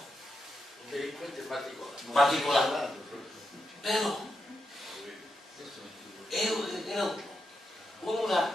Un delinquente particolare. particolare. Però era con una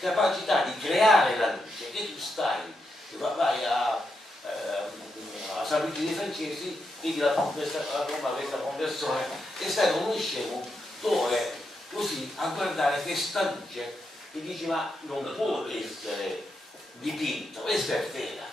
capacità di creare la luce, che tu stai, va- vai a, eh, a San Luigi dei Francesi, vedi la, questa, a Roma questa conversione e stai con uno scemo dove così a guardare questa luce e dici ma non può essere dipinto, questa è vera.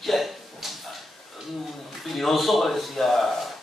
Cioè, mm, quindi non so quale sia,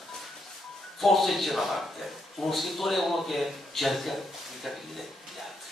forse c'è una parte, uno scrittore è uno che cerca di capire gli altri,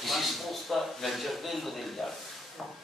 che si sposta nel cervello degli altri.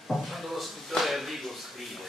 Quando lo scrittore Enrico scrive,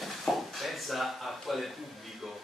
pensa a quale pubblico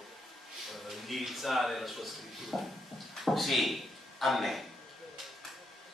eh, indirizzare la sua scrittura. Sì, a me.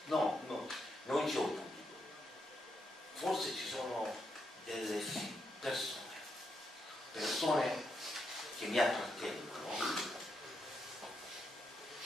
No, no, non c'è un pubblico. Forse ci sono delle persone, persone che mi appartengono,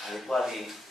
alle quali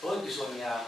poi bisogna,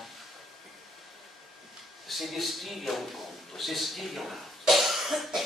se descrivi a un conto, se scrivi a un altro,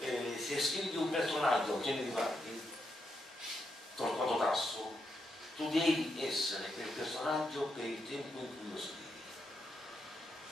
eh, se scrivi un personaggio, un genere di parti, Torquato Tasso, tu devi essere quel personaggio per il tempo in cui lo scrivi.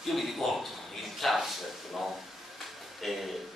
Io mi ricordo il Chancellor, no? Eh,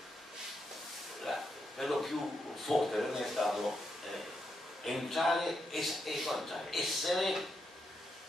la- quello più forte per me è stato eh, entrare e, e entrare, essere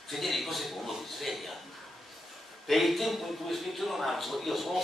Federico II di Sveglia. Per il tempo in cui ho scritto romanzo, io sono,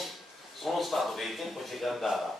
sono stato per il tempo che andava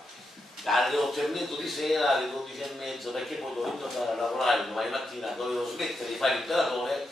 dalle 8 e mezzo di sera alle 12 e mezzo perché poi dovevo tornare a lavorare domani mattina dovevo smettere di fare il operatore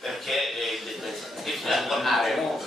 perché eh, devo tornare no?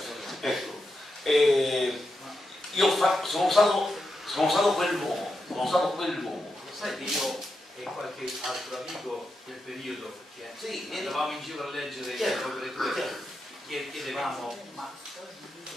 io fa- sono, stato, sono stato quell'uomo sono stato quell'uomo Lo sai che io e qualche altro amico del periodo, perché sì, andavamo in giro a leggere Certo, le opere tue, certo. chied- chiedevamo, ma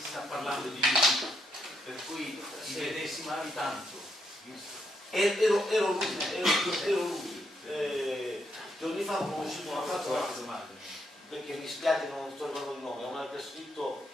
sta parlando di lui, per cui ti medesimavi tanto, giusto? E- ero, ero lui, ero, ero lui. Eh, giorni fa ho conosciuto una persona perché mi spiace non sto ricordando il nome, uno che ha scritto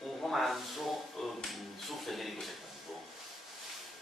un romanzo ehm, su Federico II,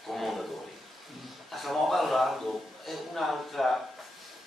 con Mondadori. Stavamo parlando, e un'altra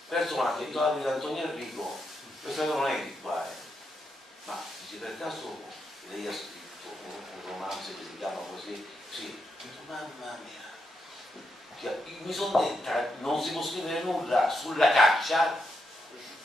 persona che ha detto Antonio Enrico, questo non è di qua, eh. ma dice per caso lei ha scritto un, un romanzo che si chiama così? Sì, mamma mia. Cioè, mi sono detta, non si può scrivere nulla sulla caccia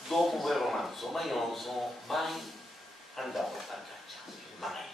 dopo quel romanzo, ma io non sono mai andato a caccia, mai.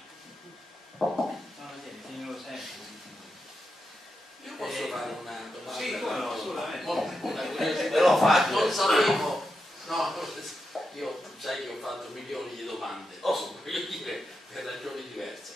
Io posso Eh, fare una domanda? sì, come no, assolutamente. Però facile. Non sapevo, no, io sai che ho fatto milioni di domande, so. voglio dire, per ragioni diverse.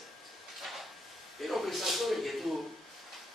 Però questa storia che tu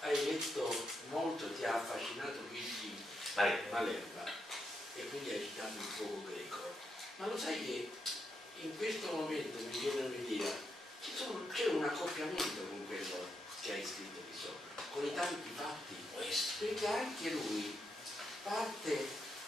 hai letto molto ti ha affascinato quindi. Malerba e quindi hai citato il fuoco greco. Ma lo sai che in questo momento mi viene un'idea, c'è un accoppiamento con quello che hai scritto di sopra, con i tanti fatti, perché anche lui parte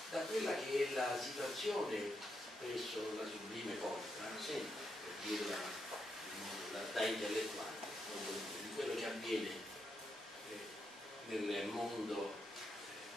da quella che è la situazione presso la sublime porta, sempre per dirla da, da intellettuale, di quello che avviene nel mondo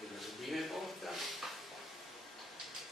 della sublime porta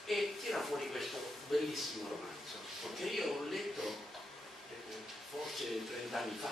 e tira fuori questo bellissimo romanzo, perché io ho letto eh, forse 30 anni fa,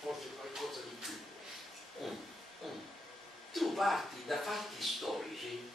forse qualcosa di più. Mm, mm. Tu parti da fatti storici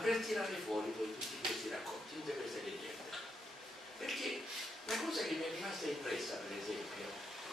per tirare fuori poi tutti questi racconti, tutte queste leggende. Perché la cosa che mi è rimasta impressa, per esempio,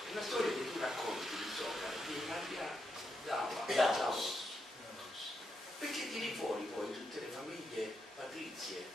è la storia che tu racconti di sopra di Maria Davos. Perché tiri fuori poi tutte le famiglie patrizie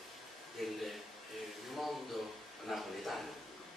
del eh, mondo napoletano.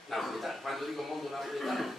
napoletano. Quando dico mondo napoletano,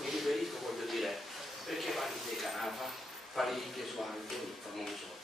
mi riferisco, voglio dire, perché parli di Canafa, parli di Gesualdo, il famoso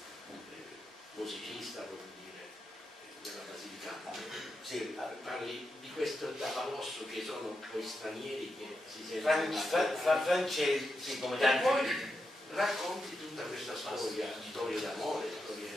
musicista, voglio dire, della Basilicata. Sì, parli di questo Davalosso che sono quei stranieri che si sentono... Fran, fra, francesi, sì, come tanti. E poi racconti tutta questa storia, storia d'amore, storia...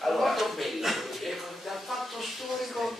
Allora, molto bella, ecco, dal fatto storico,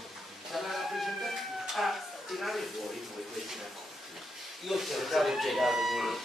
dalla rappresentazione, a tirare fuori poi questi racconti. Io ho cercato di darmi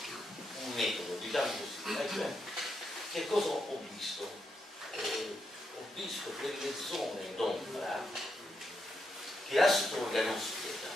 un metodo, diciamo così, eh, cioè, che cosa ho visto? eh, ho visto quelle zone d'ombra che la storia non spiega.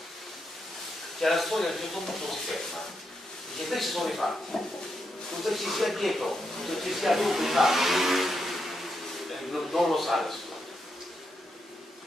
Cioè la storia a un certo punto si ferma, dice questi sono i fatti, tutto ci sia dietro, tutto ci sia dopo i fatti, eh, non, non lo sa nessuno.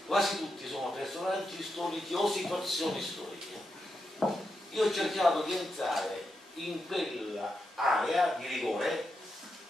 Quasi tutti sono personaggi storici o situazioni storiche. Io ho cercato di entrare in quella area di rigore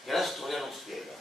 che la storia non spiega.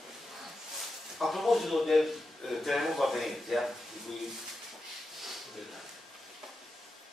A proposito del eh, terremoto a Venezia, di cui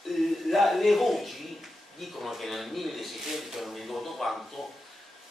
eh, la, le voci dicono che nel 1600, non mi ricordo quanto,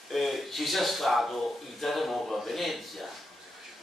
eh, ci sia stato il terremoto a Venezia,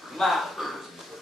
ma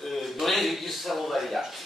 eh, non è registrato dagli altri.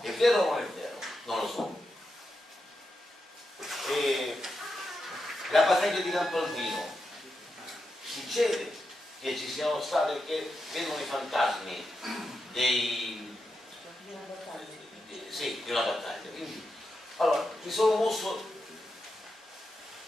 È vero o non è vero? Non lo so. E la battaglia di Campaldino succede che ci siano state, che vedono i fantasmi dei, sì, di una battaglia. Quindi, allora, mi sono mosso,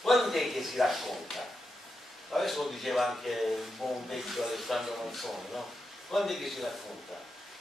quando è che si racconta? Adesso lo diceva anche il buon vecchio Alessandro Manzoni, no? Quando è che si racconta?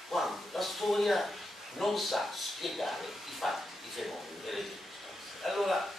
Quando la storia non sa spiegare i fatti, i fenomeni le circostanze. Allora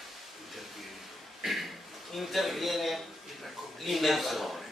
interviene l'immersione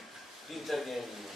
interviene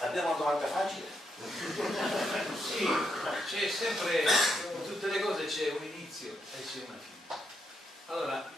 Abbiamo una domanda facile? sì, c'è sempre, in tutte le cose c'è un inizio e c'è una fine. Allora,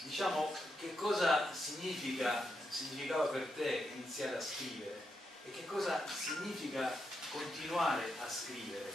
diciamo che cosa significa, significava per te iniziare a scrivere e che cosa significa continuare a scrivere.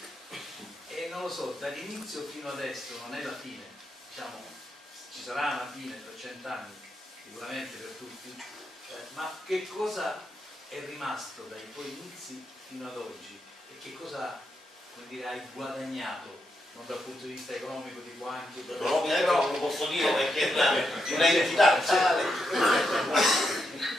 E non lo so, dall'inizio fino adesso non è la fine, diciamo, ci sarà una fine tra cent'anni, sicuramente per tutti, ma che cosa è rimasto dai tuoi inizi fino ad oggi? E che cosa dire, hai guadagnato non dal punto di vista economico di quanti economico però... non lo posso dire perché è una, una entità tale.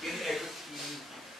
Ecco,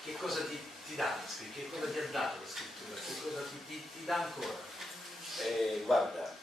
che cosa ti, ti dà che cosa ti ha dato la scrittura? Che cosa ti, ti, ti dà ancora? Eh, guarda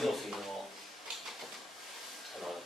io fino allora,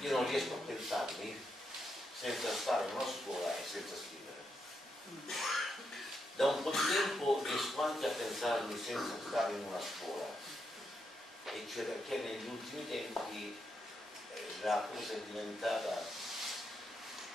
io non riesco a pensarmi senza stare in una scuola e senza scrivere. Da un po' di tempo riesco anche a pensarmi senza stare in una scuola, e cioè perché negli ultimi tempi eh, la cosa è diventata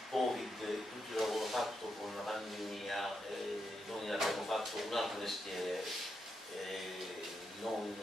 Covid, il lavoro fatto con la pandemia, eh, noi abbiamo fatto un altro mestiere, eh, non,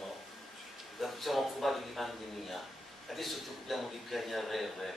siamo occupati di pandemia, adesso ci occupiamo di PNRR,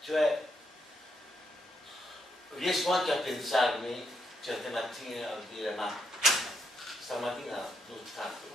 cioè riesco anche a pensarmi certe mattine a dire ma stamattina soltanto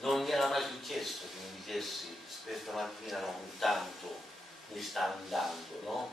non mi era mai successo che mi dicessi questa mattina non tanto mi sta andando, no?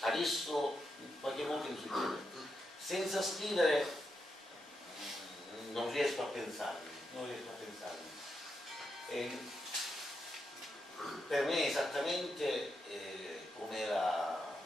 Adesso qualche modo mi succede. senza scrivere mm, non riesco a pensarmi, non riesco a pensarmi. E per me è esattamente eh, come era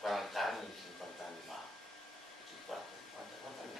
40 anni, 50 anni fa. 50, 50, 50 anni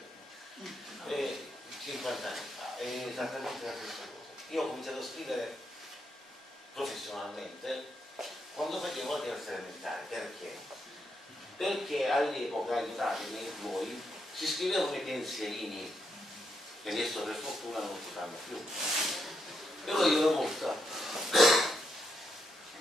fa. Eh, 50 anni fa, è esattamente la stessa cosa. Io ho cominciato a scrivere professionalmente quando facevo la terza elementare, perché? Perché all'epoca, aiutati i miei tuoi, si scrivevano i pensierini, che adesso per fortuna non si fanno più. Però io una volta,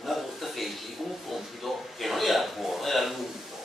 una volta feci un compito che non era buono, era lungo,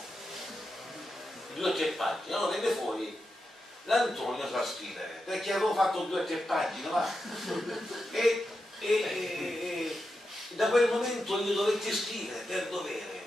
due o tre pagine, allora venne fuori l'Antonio sa scrivere, perché avevo fatto due o tre pagine, va? E, e, e, e da quel momento io dovetti scrivere per dovere,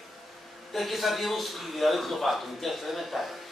perché sapevo scrivere, avevo fatto in terza elementare.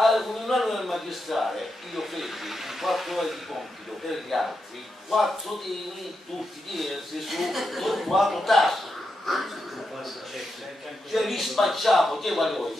Al un anno del magistrale io feci in quattro ore di compito per gli altri, quattro temi tutti diversi su quattro tassi. Cioè li spacciavo, che valore,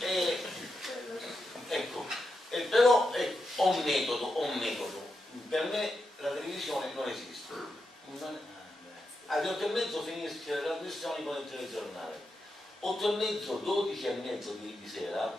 e, ecco, e però eh, ho un metodo, ho un metodo. Per me la televisione non esiste. Alle otto e mezzo finisce la trasmissione con il telegiornale. 8 e mezzo, 12 e mezzo di, di sera,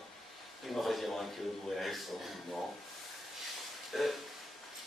prima facevo anche le due, adesso no, eh,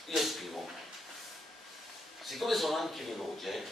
io scrivo. Siccome sono anche veloce,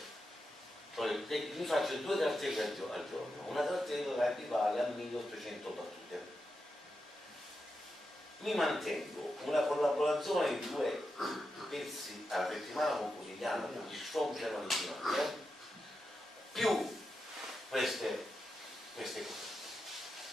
poi mi faccio due cartelle al giorno, una cartella equivale a 1800 battute. Mi mantengo una collaborazione di due pezzi alla settimana con quotidiano ci sfoggiano le ginocchia più queste, queste cose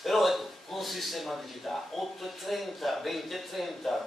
però ecco, con sistematicità 8.30, 20.30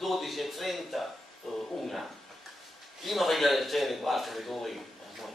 12.30 uh, una prima fai le 3, le 4, le 2 no.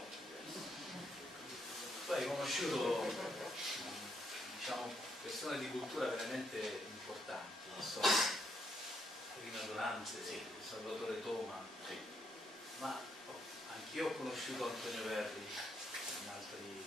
tu hai conosciuto diciamo, persone di cultura veramente importanti so, prima durante, sì. Salvatore Toma, sì. ma anch'io ho conosciuto Antonio Verri in altri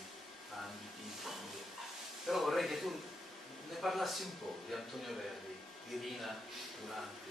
ambiti, però vorrei che tu ne parlassi un po' di Antonio Verri, di Rina Durante,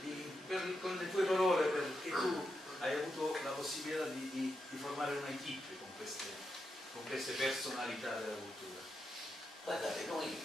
di, per, con le tue parole, perché tu hai avuto la possibilità di, di, di formare un'equipe con queste, con queste personalità della cultura. Guardate, noi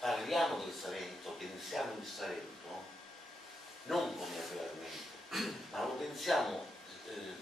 parliamo del Salento, pensiamo il Salento, non come realmente, ma lo pensiamo eh,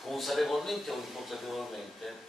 consapevolmente o inconsapevolmente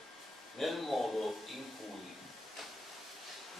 nel modo in cui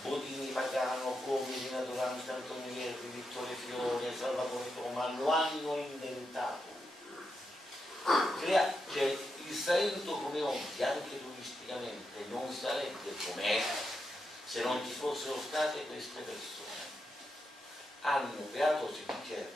Bodini Pagano, Comi, Rina Durante, Antonio Verdi, Vittorio Fiore, Salvatore Toma lo hanno inventato. Crea, cioè, il Salento come oggi, anche turisticamente, non sarebbe com'è se non ci fossero state queste persone. Hanno creato, si dice,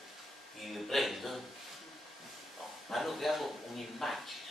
il brand, no, hanno creato un'immagine.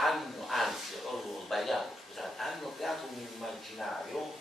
Hanno, anzi, ho sbagliato, scusate, hanno creato un immaginario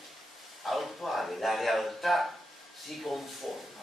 al quale la realtà si conforma.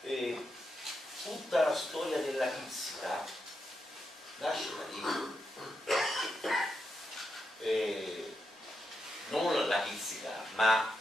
E tutta la storia della pizzica nasce da lì. Non la pizzica, ma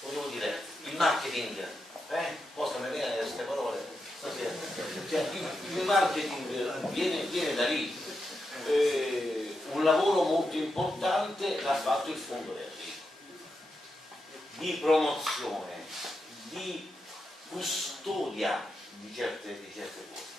volevo dire il marketing, eh? Mi viene queste parole? Cioè, il, marketing viene, viene da lì. Eh, un lavoro molto importante l'ha fatto il Fondo Verdi di promozione, di custodia di certe, di certe cose.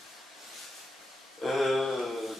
Eh,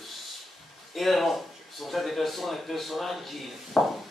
erano sono state persone e personaggi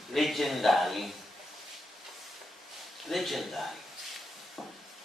leggendari, leggendari,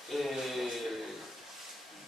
eh,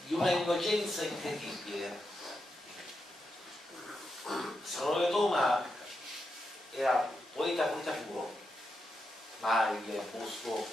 di una innocenza incredibile. Salvatore Toma era poeta poeta puro, Marile, Bosco,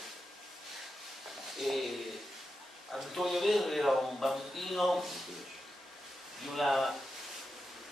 e Antonio Verri era un bambino di una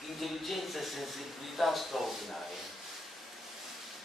intelligenza e sensibilità straordinarie.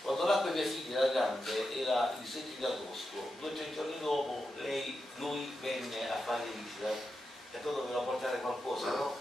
Quando nacque mia figlia, la grande, era il 7 di agosto, due o tre giorni dopo lei, lui venne a fare visita e poi doveva portare qualcosa, no?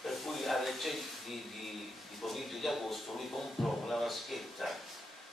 Per cui alle 6 di, di, di pomeriggio di agosto lui comprò una vaschetta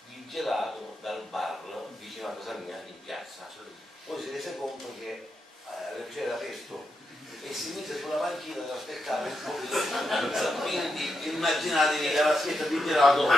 di gelato dal bar vicino a casa mia in piazza. Poi si rese conto che eh, c'era presto e si mise sulla panchina ad aspettare un po' di quindi immaginatevi la vaschetta di gelato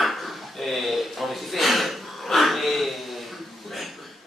eh, come si vede. E,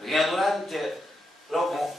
riaturante dopo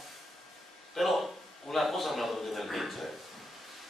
però una cosa me la dovete permettere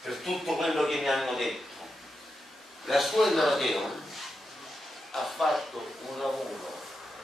per tutto quello che mi hanno detto la scuola di Marateo ha fatto un lavoro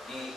di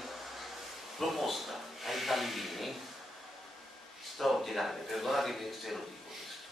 proposta ai bambini straordinario, perdonatemi se lo dico questo,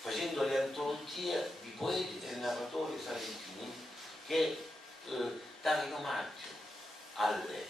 facendo le antologie di poeti e narratori salentini che eh, davano omaggio alle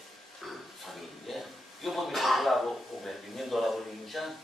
famiglie. Io poi mi lavoravo come venendo alla provincia,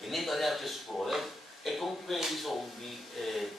venendo alle altre scuole e con quei soldi eh,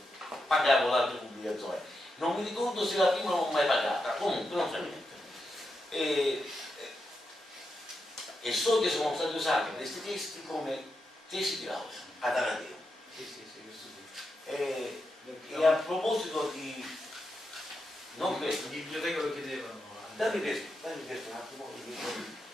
pagavo l'altra pubblicazione. Non mi ricordo se la prima l'ho mai pagata, comunque non fa niente. E, e so che sono stati usati questi testi come tesi di laurea ad Anadeo. Sì, sì, sì, questo sì. E, e a proposito di... non questo, biblioteca lo chiedevano. dammi questo, dammi questo un attimo,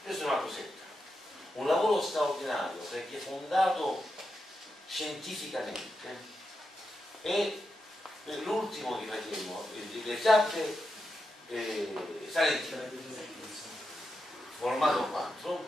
questa è una cosetta. Un lavoro straordinario perché fondato scientificamente e l'ultimo che facemmo, le chiappe eh, formato 4,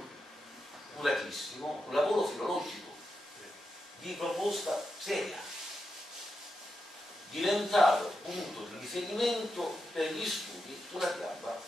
curatissimo, un lavoro filologico di proposta seria, diventato punto di riferimento per gli studi sulla chiappa,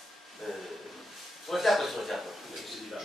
eh, sulla chiappa e sulla chiappa.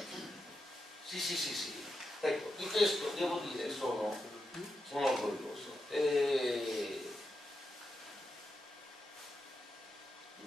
Sì, sì, sì, sì. Ecco, di questo devo dire sono, sono orgoglioso. E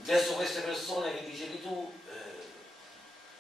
verso queste persone che dicevi tu, eh,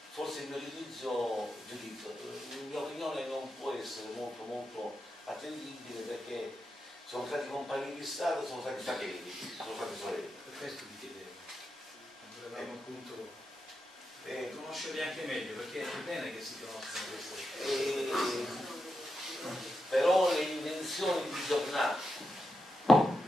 forse il mio giudizio, giudizio, la mia opinione non può essere molto molto attendibile perché sono stati compagni di Stato, sono stati fratelli, sono stati sorelle. Per questo ti chiedevo. Volevamo appunto E, conoscerli anche meglio, perché è bene che si conoscano queste e, però le invenzioni di giornata,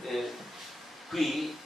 eh, qui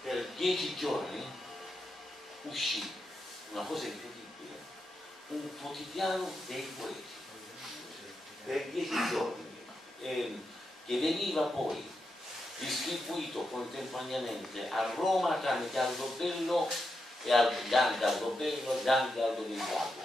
per dieci giorni uscì una cosa incredibile, un quotidiano dei poeti, per dieci giorni, eh, che veniva poi distribuito contemporaneamente a Roma tramite Aldobello e al Gandhi Aldobello, Gandhi Aldo del Lago.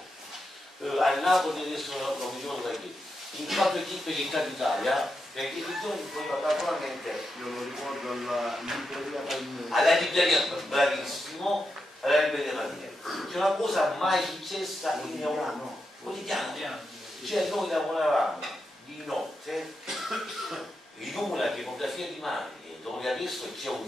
Eh, a Napoli adesso non mi ricordo da chi, in quattro equipe città d'Italia, perché i giorni poi naturalmente Io lo ricordo alla libreria Palmieri. alla libreria bravissimo, alla libreria Palmieri. C'è una cosa mai successa in Europa, quotidiano. Cioè noi lavoravamo di notte in una tipografia di Maglie dove adesso c'è un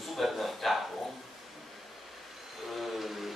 supermercato eh,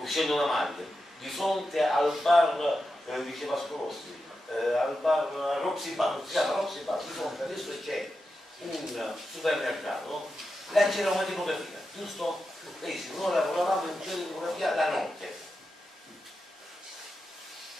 uscendo da Maglie di fronte al bar eh, diceva Scrossi eh, al bar Roxy Bar si chiama Roxy Bar di fronte adesso c'è un supermercato là c'era una tipografia giusto? Vedi, noi lavoravamo in quella tipografia la notte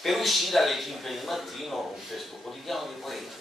per uscire alle 5 del mattino con questo quotidiano di poeta.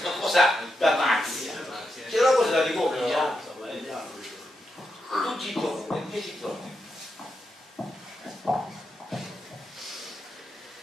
Una cosa da pazzi. C'è una cosa da ricordo, no? Tutti i giorni, per 10 giorni.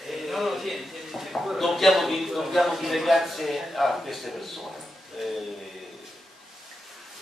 Eh, no, no, tieni, tieni, tieni. Dobbiamo, di- dobbiamo dire grazie a queste persone. Eh,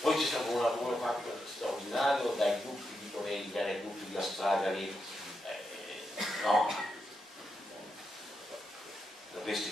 poi c'è stato un lavoro fatto straordinario dai gruppi di Toneglia, dai gruppi di Astragari, eh, no? Da questi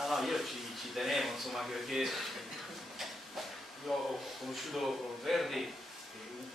Ah no, io ci, ci tenevo, insomma, perché io ho conosciuto Verdi eh,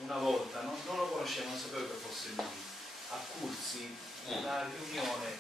una volta, non, non lo conoscevo, non sapevo che fosse lui. A Cursi, una riunione,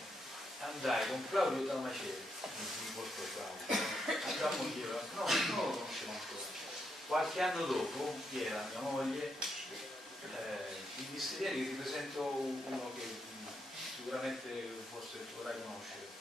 andai con Claudio Dalmaceri, mi portò Claudio, andammo io, no, non lo conoscevo ancora. Qualche anno dopo, chi era? Mia moglie, eh, mi disse ieri ripresento uno che sicuramente forse dovrai conoscere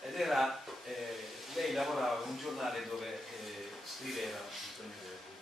ed era, eh, lei lavorava in un giornale dove eh, scriveva Antonio Verdi.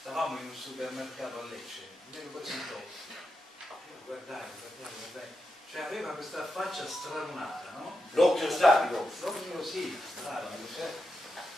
Stavamo in un supermercato a Lecce, mi presentò, io guardai, guardai, guardai, cioè aveva questa faccia stralunata, no? l'occhio stabico. Proprio sì, strano, cioè,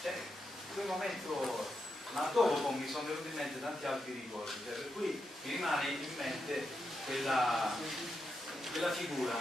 cioè, in quel momento ma dopo mi sono venuti in mente tanti altri ricordi, cioè, per cui mi rimane in mente quella, quella figura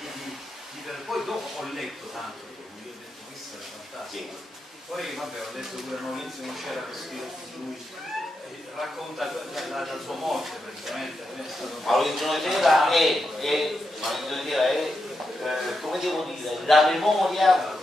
di, di, di, poi dopo ho letto tanto, io ho detto questo era fantastico. Sì. Poi vabbè ho letto pure Maurizio Moscera che scrive lui, eh, racconta la, la, sua morte praticamente. è Maurizio Nera è, è, Maurizio è eh, come devo dire, la memoria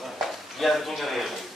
di Antonio. Eh,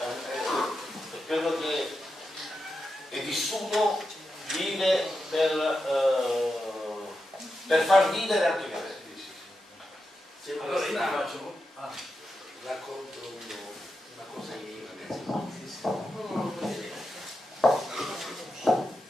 è quello che è vissuto, vive per, eh, per far vivere Antonio Verdi. Allora io faccio... Ah, racconto una cosa che i ragazzi non.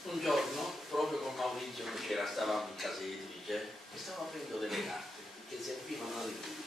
Un giorno, proprio con Maurizio Lucera, stavamo in casa editrice e stavamo aprendo delle carte che servivano alle libri.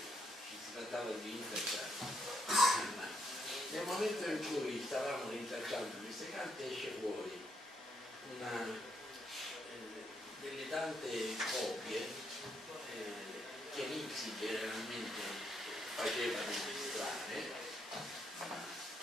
Ci si trattava di intercambio. Nel momento in cui stavamo rintracciando queste carte esce fuori una, eh, delle tante copie che Nixi generalmente faceva registrare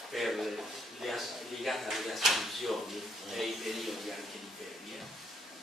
per le as- legate alle assunzioni e ai periodi anche di ferie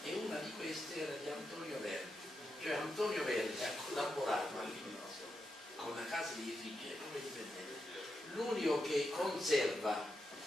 e una di queste era di Antonio Verdi. Cioè Antonio Verdi ha collaborato all'inizio con la casa di editrice come dipendente. L'unico che conserva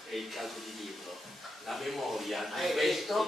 è il caso di dirlo la memoria di Eh, questo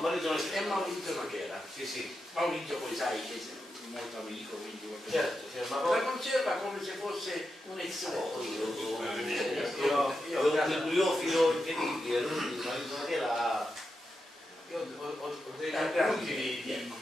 è Maurizio Nochera. Sì, sì, Maurizio poi sai che è molto amico quindi certo, certo, ma la poi conserva come se fosse un ex io- Io- io avevo un bibliofilo incredibile, lui Maurizio Nera Io ho, ho- ho degli Ah, appunti di, di-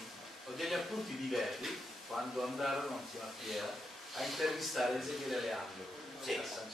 ho degli appunti di Verdi quando andarono a Fiera a intervistare Ezechiele Leandro Sì. a San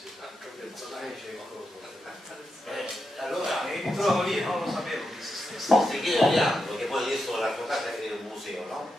coso. eh, allora E mi trovo lì non lo sapevo di se stesso. se chiede Leandro, che poi adesso la raccontata è un museo, no?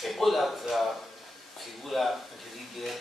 E poi l'altra figura incredibile,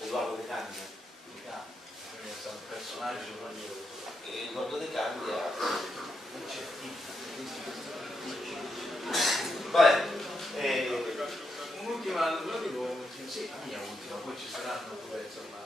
Edoardo De Candia. È stato un personaggio E Edoardo De Candia, vabbè, eh, Un'ultima, lo dico, sì, la mia ultima, poi ci saranno pure, insomma,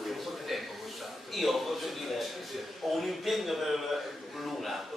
di tempo quest'altro. io posso dire, ho un impegno per Luna,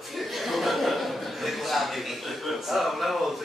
Allora, una volta,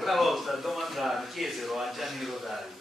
una volta domandare, chiesero a Gianni Rodari,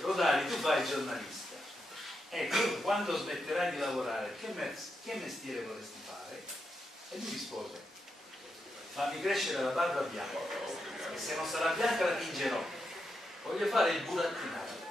Rodari tu fai giornalista, ecco, quando smetterai di lavorare, che, che mestiere vorresti fare? E lui rispose, fammi crescere la barba bianca, e se non sarà bianca la tingerò, voglio fare il burattinaio.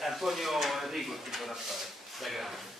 Antonio Enrico ti vorrà fare, da grande.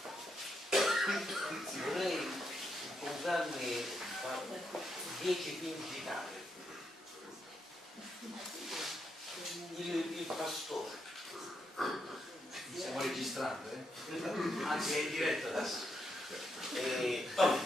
vorrei comprarmi 10-15 case. Il, il pastore. Stiamo registrando, eh? Anzi è in diretta adesso. E, oh.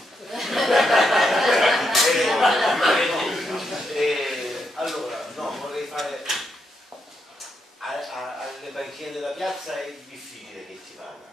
E- e- allora, no, vorrei fare a- a- alle banchine della piazza è difficile che ci vada,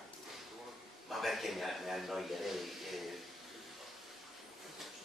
ma perché mi, mi annoierei. eh.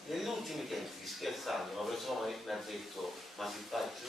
Negli ultimi tempi, scherzando, una persona mi ha detto, ma si faccio,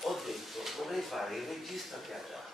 ho detto vorrei fare il regista teatrale.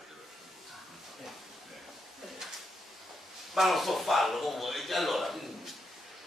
Ma non so farlo comunque, allora quindi,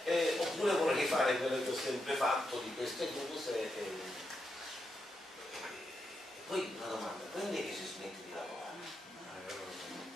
eh, oppure vorrei fare quello che ho sempre fatto di queste cose. eh, e poi una domanda, quando è che si smette di lavorare?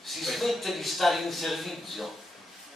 Si smette di stare in servizio,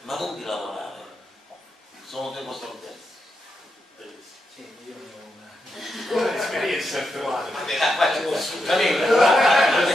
ma non di lavorare. Sono due diverse. Sì, io ho una, un'esperienza attuale.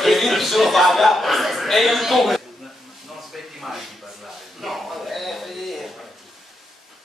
Perché lui se lo paga e io come? Non smetti mai di parlare. No, vabbè, eh,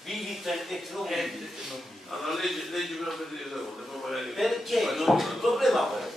vivi per te, non Eh, vivi. non dico. Allora leggi, leggi però per dire secondo, poi magari... Perché il problema è?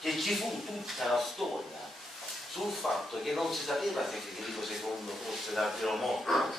Che ci fu tutta la storia sul fatto che non si sapeva se Federico II fosse davvero morto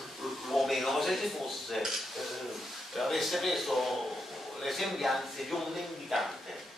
o meno, se ci fosse, eh, avesse preso le sembianze di un mendicante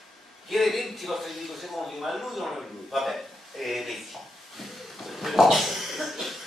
che era identico a Federico II, ma lui non è lui, vabbè, eh, vedi.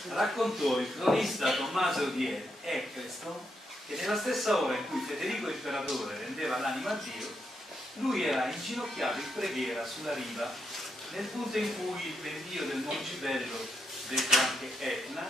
Raccontò il cronista Tommaso di Eccleston che nella stessa ora in cui Federico Imperatore rendeva l'anima a Dio, lui era inginocchiato in preghiera sulla riva nel punto in cui il pendio del Mongibello detto anche Etna,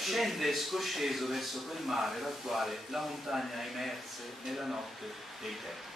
scende scosceso verso quel mare dal quale la montagna emerse nella notte dei tempi.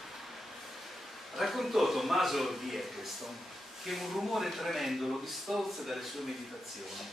Raccontò Tommaso di Eccleston che un rumore tremendo lo distolse dalle sue meditazioni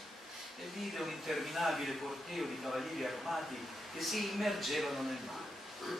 e vide un interminabile corteo di cavalieri armati che si immergevano nel mare.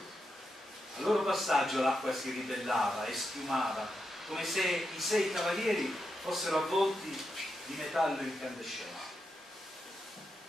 Al loro passaggio l'acqua si ribellava e schiumava, come se i sei cavalieri fossero avvolti di metallo incandescente.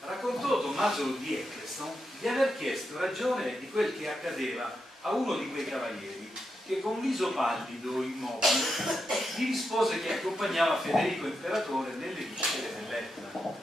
Raccontò Tommaso di Eccleston di aver chiesto ragione di quel che accadeva a uno di quei cavalieri che con viso pallido, immobile, gli rispose che accompagnava Federico Imperatore nelle viscere dell'Etna,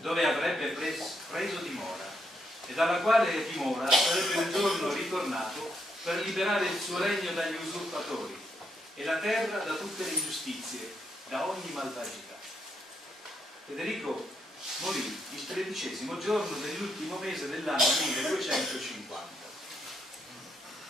dove avrebbe preso, preso dimora e dalla quale dimora sarebbe un giorno ritornato per liberare il suo regno dagli usurpatori e la terra da tutte le ingiustizie, da ogni malvagità. Federico morì il tredicesimo giorno dell'ultimo mese dell'anno 1250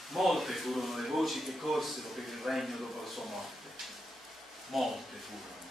Molte furono le voci che corsero per il regno dopo la sua morte. Molte furono,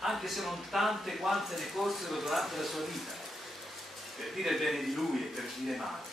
anche se non tante quante ne corsero durante la sua vita, per dire bene di lui e per dire male,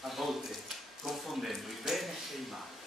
a volte confondendo il bene e il male.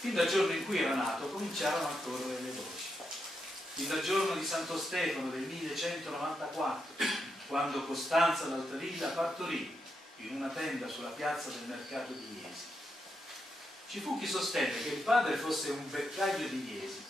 Fin dal giorno in cui era nato cominciarono a correre le voci. Fin dal giorno di Santo Stefano del 1194, quando Costanza d'Altavilla partorì in una tenda sulla piazza del mercato di Iesi ci fu chi sostenne che il padre fosse un beccaio di Iesi,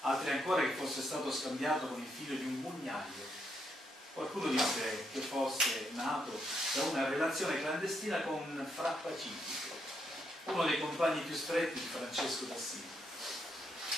altri ancora che fosse stato scambiato con il figlio di un mugnaio. Qualcuno disse che fosse nato da una relazione clandestina con Fra Pacifico, uno dei compagni più stretti di Francesco d'Assisi,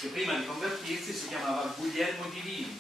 che prima di convertirsi si chiamava Guglielmo Divini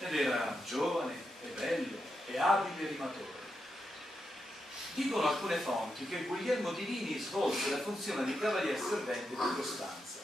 ed era giovane e bello e abile rimatore. Dicono alcune fonti che Guglielmo Divini svolse la funzione di cavaliere servente di Costanza.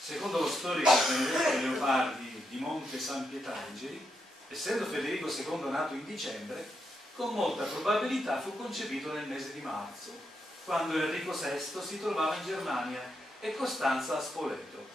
Secondo lo storico Benedetto Leopardi di Monte San Pietrangeli, essendo Federico II nato in dicembre, con molta probabilità fu concepito nel mese di marzo, quando Enrico VI si trovava in Germania e Costanza a Spoleto,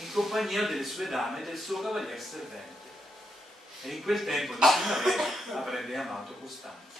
in compagnia delle sue dame e del suo cavaliere servente. E in quel tempo di primavera avrebbe amato Costanza.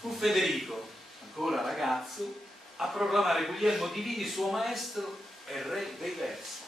Fu Federico, ancora ragazzo, a proclamare Guglielmo Divini suo maestro e re dei versi.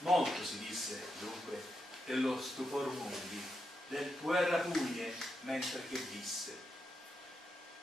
Molto si disse dunque dello stupor mundi, del puerra pugne mentre che visse.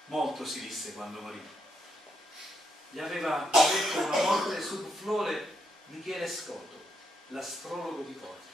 Molto si disse quando morì. Gli aveva detto una morte sub flore Michele Scoto, l'astrologo di Corte.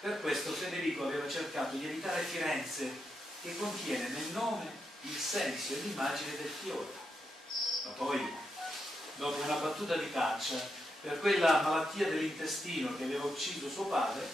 Per questo Federico aveva cercato di evitare Firenze, che contiene nel nome il senso e l'immagine del fiore. Ma poi, dopo una battuta di caccia, per quella malattia dell'intestino che aveva ucciso suo padre,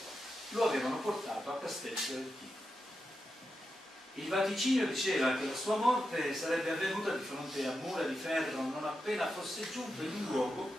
lo avevano portato a Castel Fiorentino. Il vaticinio diceva che la sua morte sarebbe avvenuta di fronte a mura di ferro non appena fosse giunto in un luogo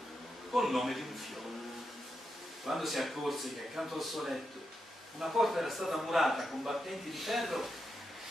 col nome di un fiore. Quando si accorse che accanto al suo letto una porta era stata murata con battenti di ferro,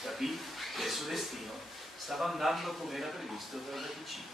capì che il suo destino stava andando come era previsto dal Vaticino.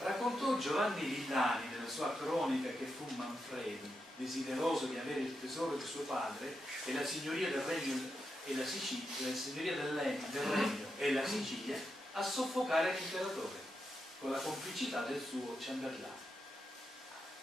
Raccontò Giovanni Villani nella sua cronica che fu Manfredi, desideroso di avere il tesoro di suo padre e la signoria del regno e la, Sicilia, la signoria del, regno e la Sicilia, a soffocare l'imperatore con la complicità del suo ciambellano.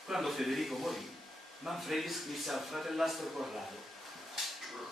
Quando Federico morì, Manfredi scrisse al fratellastro Corrado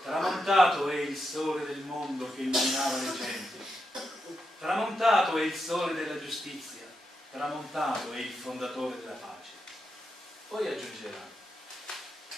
Tramontato è il sole del mondo che illuminava le genti. Tramontato è il sole della giustizia. Tramontato è il fondatore della pace. Poi aggiungerà,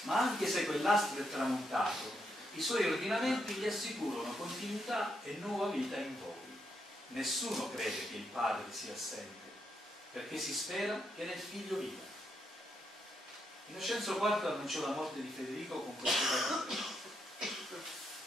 ma anche se quell'astro è tramontato, i suoi ordinamenti gli assicurano continuità e nuova vita in voi. Nessuno crede che il padre sia assente, perché si spera che nel figlio viva. Innocenzo IV annunciò la morte di Federico con queste parole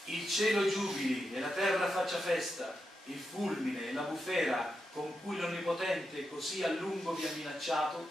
il cielo giubili e la terra faccia festa, il fulmine e la bufera con cui l'Onnipotente così a lungo vi ha minacciato,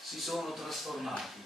si sono trasformati,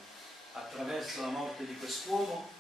attraverso la morte di quest'uomo,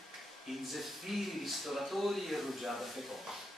in zeffiri ristoratori e rugiada feconda.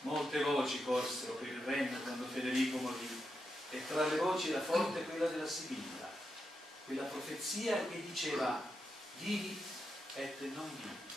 Molte voci corsero per il regno quando Federico morì, e tra le voci era forte quella della Sibilla, quella profezia che diceva vivi et non vivi.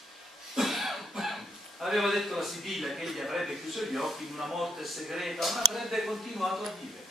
Aveva detto a Sibilla che egli avrebbe chiuso gli occhi in una morte segreta, ma avrebbe continuato a vivere.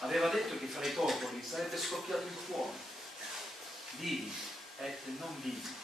Aveva detto che fra i popoli sarebbe scoppiato il fuoco. Vivi et non vivi,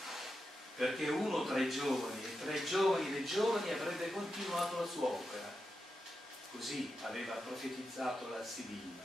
perché uno tra i giovani e tra i giovani dei giovani avrebbe continuato la sua opera. Così aveva profetizzato la Sibilla.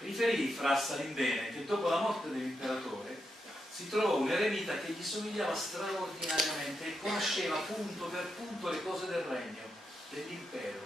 Riferì fra Salimbene che dopo la morte dell'imperatore si trovò un eremita che gli somigliava straordinariamente e conosceva punto per punto le cose del regno, dell'impero,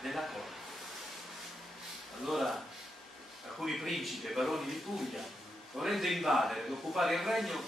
della corte. Allora alcuni principi e baroni di Puglia, volendo invadere ed occupare il regno,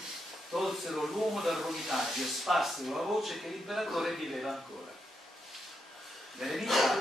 tolsero l'uomo dal romitaggio e sparsero la voce che l'imperatore viveva ancora. L'eremita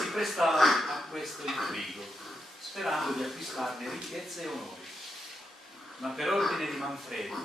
si prestava a questo intrigo, sperando di acquistarne ricchezze e onori. Ma per ordine di Manfredo,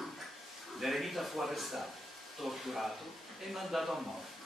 l'eremita fu arrestato, torturato e mandato a morte.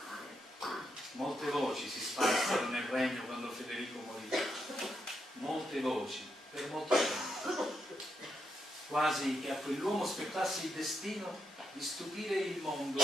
Molte voci si sparsero nel regno quando Federico morì, molte voci per molto tempo, quasi che a quell'uomo spettasse il destino di stupire il mondo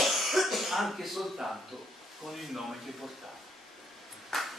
anche soltanto con il nome che portava.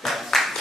Grazie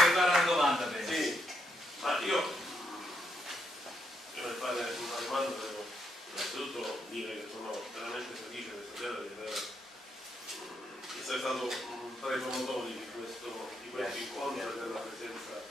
per fare una domanda, bene. Sì, ma io per fare una domanda devo innanzitutto dire che sono veramente felice questa sera di aver mm, di essere stato mm, tra i promotori di questo, di questo incontro e della presenza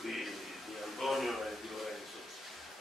di, di Antonio e di Lorenzo.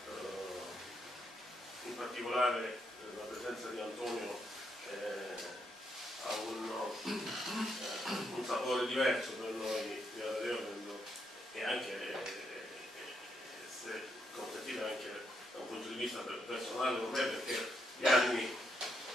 Eh, in particolare eh, la presenza di Antonio eh, ha un, eh, un sapore diverso per noi di Adriano e anche eh, eh, se consentite anche da un punto di vista per- personale per me perché gli anni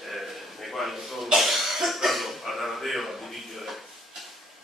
eh, nei quali sono stato ad Aradeo a dirigere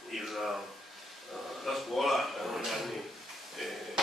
il, eh, la scuola erano gli anni eh,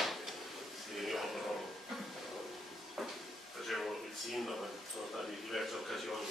sì, io eh, facevo il sindaco e sono state diverse occasioni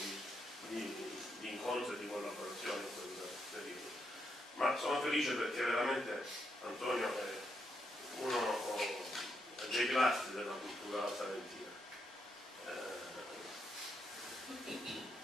di, di- di incontro e di collaborazione in quel periodo. Ma sono felice perché veramente Antonio è uno dei pilastri della cultura salentina. Eh,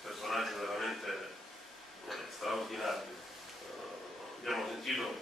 personaggio veramente eh, straordinario. Eh, abbiamo sentito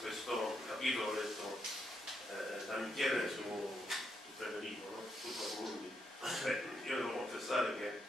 questo capitolo letto eh, da Michele su, Federico, no? su Tormundi. Beh, io devo confessare che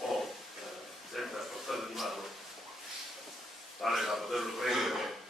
ho eh, sempre affrontato di mano tale da poterlo prendere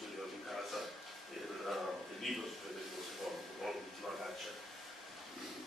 studio in casa il, il libro su Federico II, no? l'ultima caccia,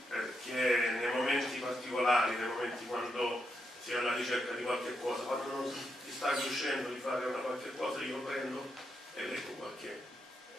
perché nei momenti particolari, nei momenti quando si è alla ricerca di qualche cosa, quando non si sta riuscendo di fare una qualche cosa, io prendo e leggo qualche,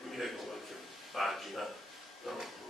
mi leggo qualche pagina, no?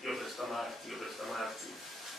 io per stamarti, io per stamarti,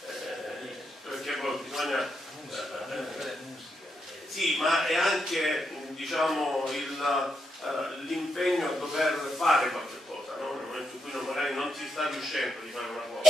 eh, perché poi bisogna... eh, sì, ma è anche diciamo, il, eh, l'impegno a dover fare qualche cosa, no? nel momento in cui non- magari non si sta riuscendo di fare una cosa.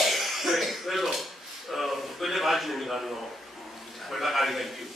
E quello, eh, quelle pagine mi danno mm, quella carica in più.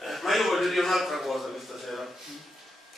Eh, ma io voglio dire un'altra cosa questa sera.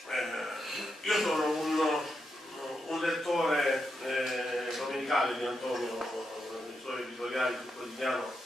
Eh, io sono un, un lettore eh, domenicale di Antonio, eh, i suoi editoriali sul quotidiano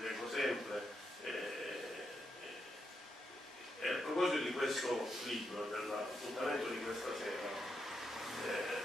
leggo sempre. Eh, e a proposito di questo libro, dell'appuntamento di questa sera, eh,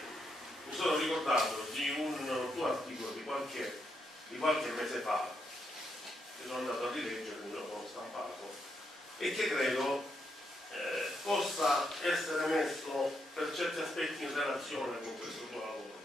mi sono ricordato di un tuo articolo di qualche, di qualche mese fa, che sono andato a rileggere, mi sono stampato, e che credo eh, possa essere messo per certi aspetti in relazione con questo tuo lavoro.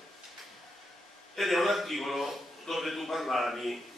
Ed è un articolo dove tu parlavi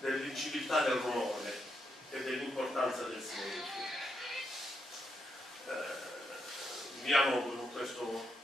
dell'inciviltà del rumore e dell'importanza del silenzio. Eh, viviamo in questo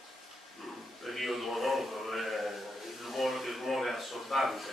periodo no, dove il rumore, il rumore è assordante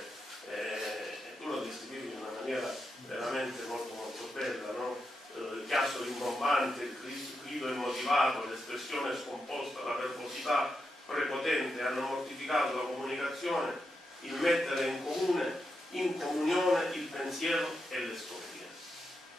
eh, e tu lo descrivi in una maniera veramente molto molto bella, no? Eh, il chiasso rimbombante, il gri- grido immotivato, l'espressione scomposta, la verbosità prepotente hanno mortificato la comunicazione, il mettere in comune, in comunione il pensiero e le storie.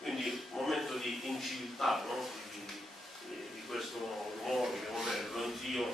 Quindi un momento di inciviltà no? di, di, questo rumore come il ronzio,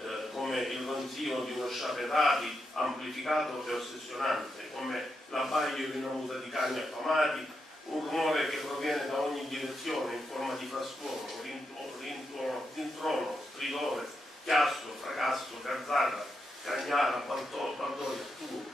eh, come il ronzio di uno sciaperati amplificato e ossessionante, come l'abbaglio di una muta di cani affamati, un rumore che proviene da ogni direzione in forma di frastuono, rintuono, rintrono, stridore, chiasso, fracasso, gazzarra, cagnara, baldoria, tuo.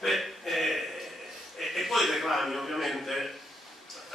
Beh, eh, e, e, poi reclami ovviamente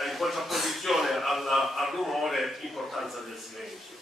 in contrapposizione alla, al rumore l'importanza del silenzio.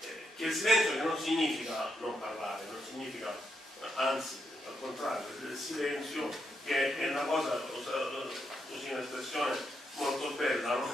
Eh, che il silenzio che non significa non parlare, non significa, anzi, al contrario, il silenzio che è una cosa, usi un'espressione molto bella, no?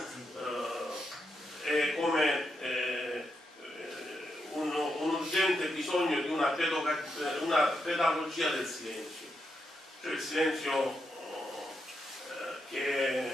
eh, è come eh, un, un, urgente bisogno di una, pedagogia, una pedagogia del silenzio, cioè il silenzio che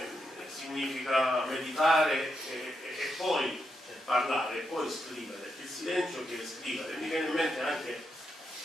significa meditare e, e, poi parlare e poi scrivere, il silenzio che è scrivere. Mi viene in mente anche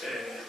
eh,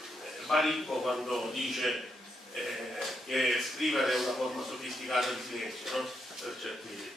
Baricco quando dice eh, che scrivere è una forma sofisticata di silenzio, no? per certi,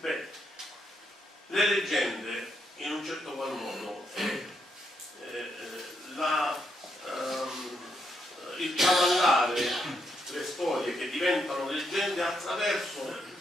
per le leggende, in un certo qual modo, eh, eh la, um, il tramandare le storie che diventano leggende attraverso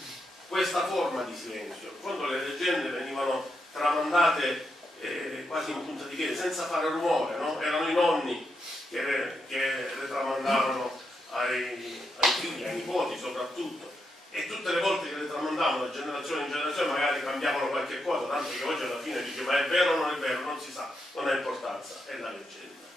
questa forma di silenzio. Quando le leggende venivano tramandate eh, quasi in punta di piede, senza fare rumore, no? erano i nonni che, che le tramandavano ai, ai figli, ai nipoti soprattutto e tutte le volte che le tramandavano da generazione in generazione magari cambiavano qualche cosa, tanto che oggi alla fine dice ma è vero o non è vero, non si sa, non ha importanza, è la leggenda.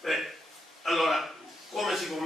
Beh, allora, come si può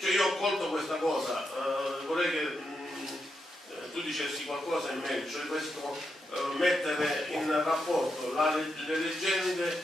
cioè io ho colto questa cosa, uh, vorrei che mh, tu dicessi qualcosa in merito, cioè questo uh, mettere in rapporto la, le leggende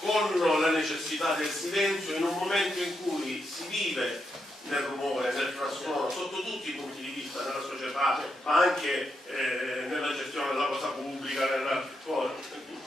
con la necessità del silenzio in un momento in cui si vive nel rumore, nel frastuono, sotto tutti i punti di vista nella società, ma anche eh, nella gestione della cosa pubblica,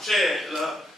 c'è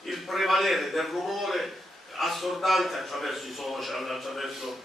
il prevalere del rumore assordante attraverso i social, attraverso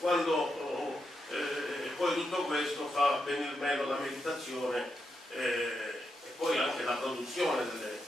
quando oh, eh, poi tutto questo fa venire meno la meditazione eh, e poi anche la produzione delle,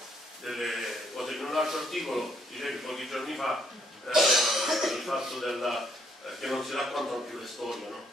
delle, cose. In un altro articolo dicevi pochi giorni fa eh, il fatto della, eh, che non si raccontano più le storie, no?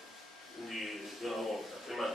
Quindi di una volta, prima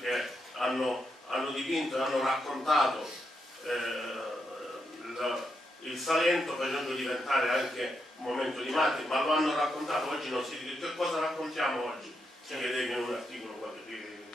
che hanno, hanno dipinto hanno raccontato eh, la, il Salento facendo diventare anche un momento di matti, ma lo hanno raccontato, oggi non si dice che cosa raccontiamo oggi, si chiedevi in un articolo qualche,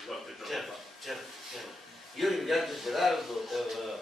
qualche giorno certo, fa. Certo, certo. Io ringrazio Gerardo eh,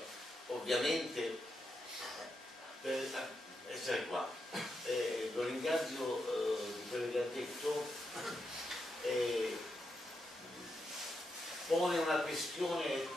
ovviamente per essere qua, eh, lo ringrazio eh, di quello che ha detto, pone una questione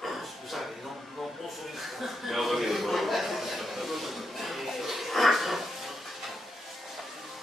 scusate, non, posso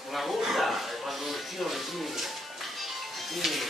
una volta quando uscivano i primi, i primi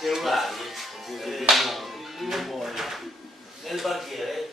cellulari eh, nel barbiere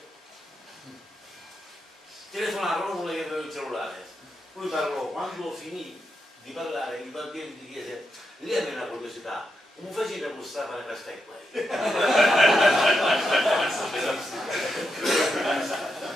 telefonarono uno che aveva il cellulare. Lui parlò quando finì di parlare il barbiere gli chiese lei aveva una curiosità faceva a gustare la castecua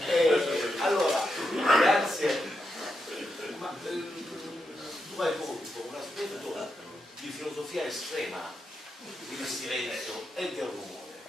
eh, allora grazie. Ma, eh, tu hai colto un aspetto di filosofia estrema del silenzio e del rumore.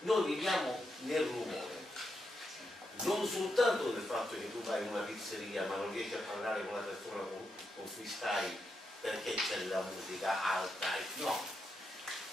Noi viviamo nel rumore. Non soltanto del fatto che tu vai in una pizzeria ma non riesci a parlare con la persona con cui stai perché c'è la musica alta no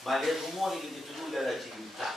ma del rumore che detto lui della civiltà,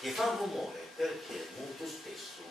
che fa rumore perché molto spesso,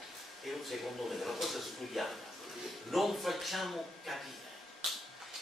e secondo me è una cosa studiata, non facciamo capire.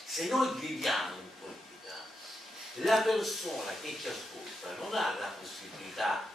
Se noi viviamo in politica, la persona che ci ascolta non ha la possibilità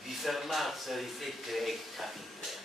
di fermarsi a riflettere e capire,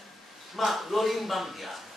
ma lo rimbambiamo.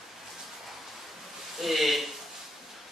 E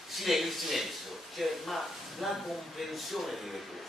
il silenzio, cioè, ma la comprensione delle cose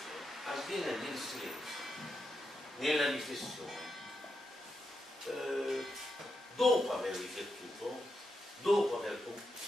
avviene nel silenzio, nella riflessione. Eh, dopo aver riflettuto, dopo aver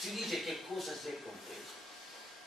si dice che cosa si è compreso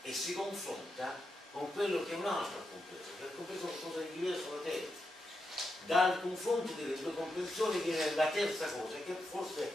e si confronta con quello che un altro ha compreso, che ha compreso qualcosa di diverso da te. Dal confronto delle due comprensioni viene la terza cosa, che forse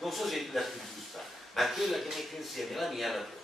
non so se è la più giusta, ma quella che mette insieme la mia e la tua.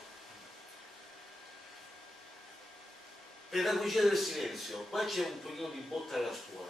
Pedagogia del silenzio, qua c'è un pochino di botta alla scuola.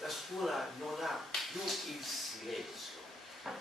La scuola non ha più il silenzio,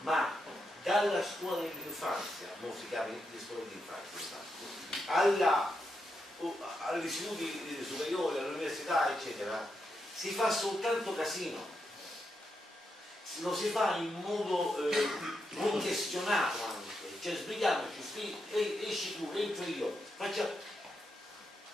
ma dalla scuola dell'infanzia, musica di scuola dell'infanzia, alla, agli studi superiori, all'università, eccetera, si fa soltanto casino. Lo si fa in modo eh, non gestionato anche, cioè sbrigliamoci, esci tu, entro io, facciamo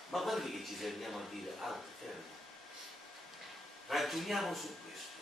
ma quando che ci fermiamo a dire, alto, fermo, ragioniamo su questo,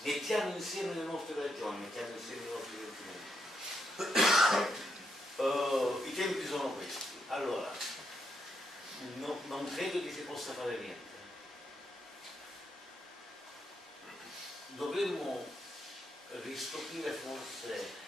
mettiamo insieme le nostre ragioni, mettiamo insieme i nostri sentimenti. Uh, I tempi sono questi. Allora, no, non credo che si possa fare niente. Dovremmo riscoprire forse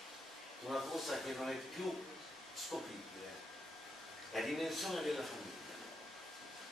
una cosa che non è più scopribile, la dimensione della famiglia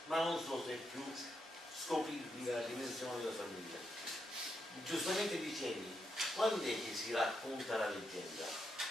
ma non so se più scopribile la dimensione della famiglia. Giustamente dicevi, quando è che si racconta la leggenda?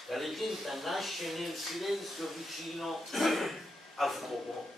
La leggenda nasce nel silenzio vicino al fuoco,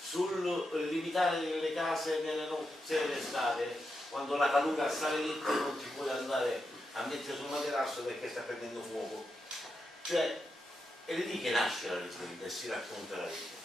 sul limitare delle case nelle nozze dell'estate, quando la calura sale e non ti puoi andare a mettere sul materasso perché sta prendendo fuoco. Cioè, è lì che nasce la leggenda e si racconta la leggenda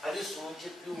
adesso non c'è più.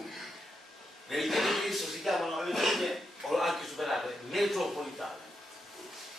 Italie adesso si chiamano le linee o anche superate metropolitane.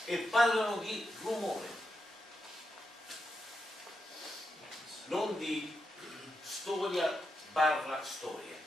E parlano di rumore. Non di storia barra storia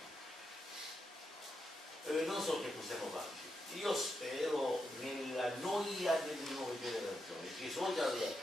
eh, non so che possiamo farci. Io spero nella noia delle nuove generazioni che i social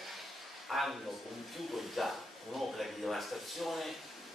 hanno compiuto già un'opera di devastazione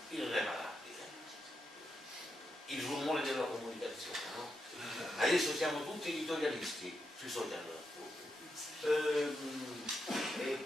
irreparabile il rumore della comunicazione. No? Adesso siamo tutti editorialisti sui social. Ehm,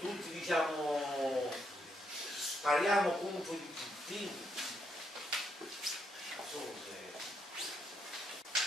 tutti diciamo spariamo contro di tutti.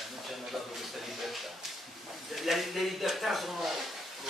Non ci hanno dato questa libertà. Le, le libertà sono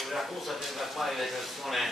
la cosa per la quale le persone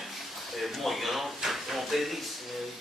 eh, muoiono, sono bellissime,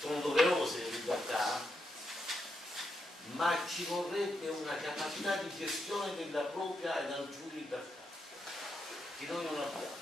sono doverose le libertà ma ci vorrebbe una capacità di gestione della propria e altrui libertà, che noi non abbiamo.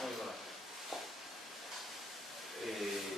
Noi non abbiamo. E...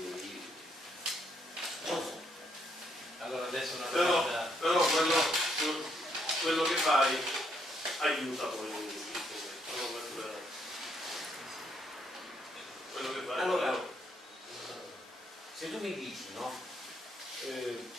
Allora adesso una però, domanda. però quello, quello che fai aiuta poi quello che fai. Allora, se tu mi dici, no? Eh,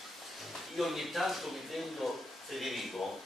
io ogni tanto mi prendo Federico,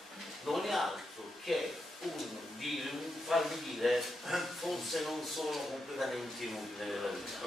non è altro che un, di, farmi dire forse non sono completamente inutile nella vita.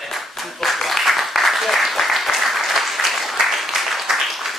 Eh, tutto qua. Certo.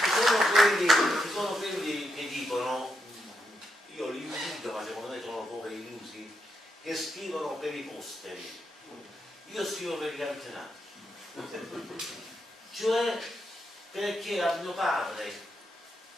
Ci sono, quelli, ci sono quelli che dicono, io li invito, ma secondo me sono poveri illusi, che scrivono per i posteri. Io scrivo per gli antenati. Cioè perché a mio padre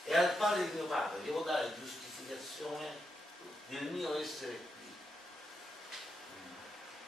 e al padre di mio padre devo dare giustificazione del mio essere qui.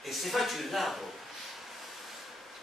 E se faccio il lato,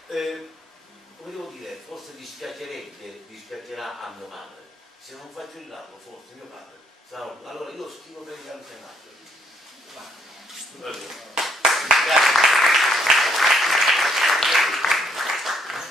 eh, come devo dire, forse dispiacerebbe, dispiacerà a mio padre. Se non faccio il lato, forse mio padre sarà Allora io scrivo per gli antenati.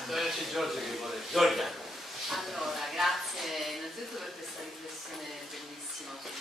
Grazie. Giorgio che vuole. Giorgia. Allora, grazie innanzitutto per questa riflessione bellissima sul,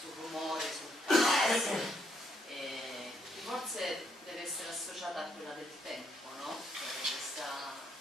sul rumore, sul caos, e forse deve essere associata a quella del tempo, no? Cioè, questa,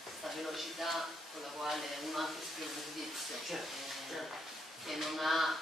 questa, velocità con la quale uno anche scrive un giudizio, certo, eh, certo. che non ha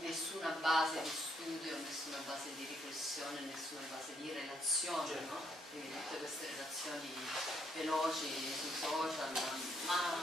nessuna base di studio, nessuna base di riflessione, nessuna base di relazione, certo. no? quindi tutte queste relazioni veloci sui social, ma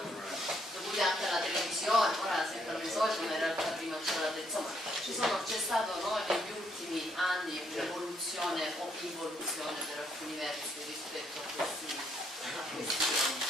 dovute anche alla televisione, ora sembrano i social, ma in realtà prima c'era la televisione, insomma c'è stato no, ultimi anni un'evoluzione o involuzione per alcuni versi rispetto a questi, a questi temi.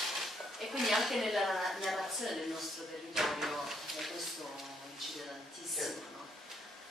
E quindi anche nella narrazione del nostro territorio eh, questo incide tantissimo, no?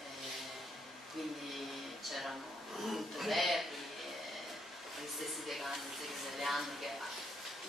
eh, quindi c'erano appunto verbi, eh, gli stessi De Candice che se le anni che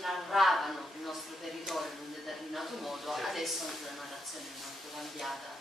narravano il nostro territorio in un determinato modo, adesso anche la narrazione è molto cambiata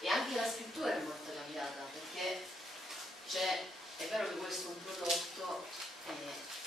e anche la scrittura è molto cambiata perché c'è, è vero che questo è un prodotto, eh,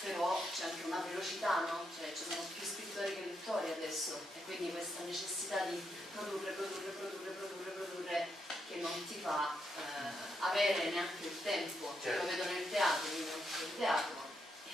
però c'è anche una velocità, no? Cioè ci sono più scrittori che lettori adesso e quindi questa necessità di produrre, produrre, produrre, produrre, produrre che non ti fa eh, avere neanche il tempo. Certo. Lo vedo nel teatro, io nel teatro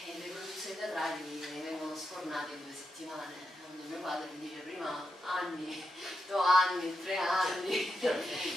e le produzioni teatrali vengono sfornate in due settimane quando mio padre mi dice prima anni, due anni, tre anni.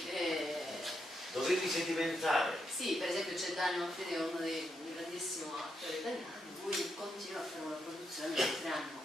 e... Dovevi sedimentare. Sì, per esempio c'è Daniel Manfredi, uno dei grandissimi attori italiani, lui continua a fare una produzione ogni tre anni,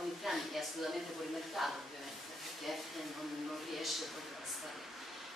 ogni tre anni è assolutamente fuori mercato ovviamente, perché non, non riesce proprio a stare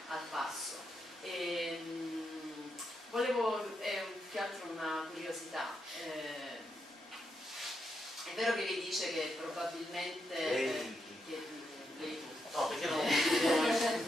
al passo. E, ehm, volevo, è più altro una curiosità, eh, è vero che lei dice che probabilmente... Lei, che, lei No, perché non... è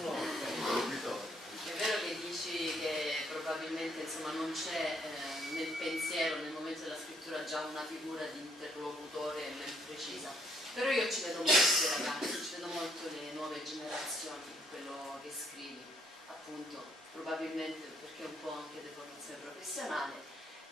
vero che dici che probabilmente insomma, non c'è eh, nel pensiero, nel momento della scrittura già una figura di interlocutore ben precisa, però io ci vedo molto i ragazzi, ci vedo molto le nuove generazioni, quello che scrivi, appunto, probabilmente perché è un po' anche di formazione professionale,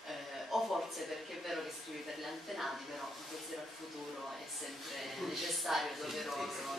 eh, o forse perché è vero che scrivi per gli antenati, però un pensiero al futuro è sempre necessario, doveroso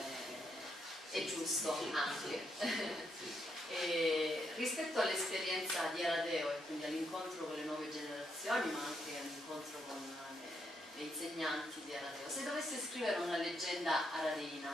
e, e giusto anche. E rispetto all'esperienza di Aradeo e quindi all'incontro con le nuove generazioni, ma anche all'incontro con le, le insegnanti di Aradeo, se dovesse scrivere una leggenda aradeina,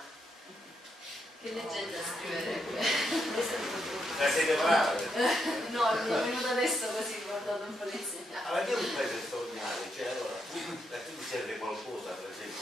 che leggenda scriverebbe? La siete brave? no, mi è venuto adesso così guardando un po' l'insegnante. Allora, io un paese straordinario, cioè allora, a te ti serve qualcosa, per esempio,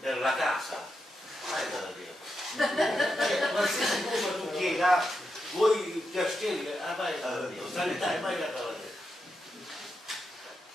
per la casa, vai da Dio. Cioè, qualsiasi cosa vuoi piacere, ah, vai da Dio, sanità, vai da Dio.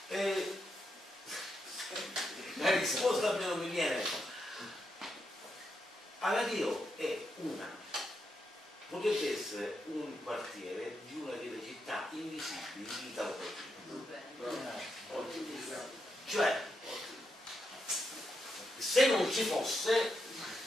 E la risposta non mi viene Aladio è una, potrebbe essere un quartiere di una delle città invisibili di Italo Cioè, se non ci fosse,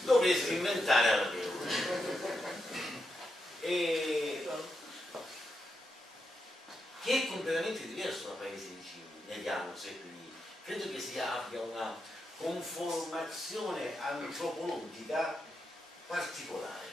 dovresti inventare Aladio. E che è completamente diverso da paesi vicini, vediamo se qui. Credo che si abbia una conformazione antropologica particolare.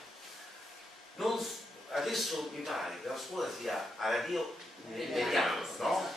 Non, adesso mi pare che la scuola sia a radio mediano, no?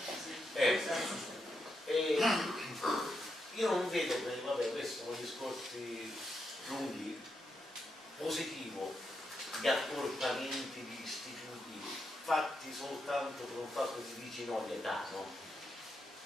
Eh, eh, io non vedo, vabbè, questi sono discorsi lunghi, positivo di accorpamenti di istituti fatti soltanto per un fatto di vicinorietà, no?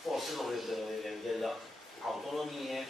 Forse dovrebbero avere delle autonomie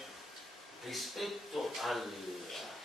rispetto al,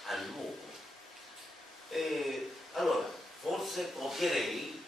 al e, allora, forse copierei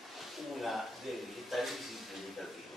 una delle città invisibili di Calvino.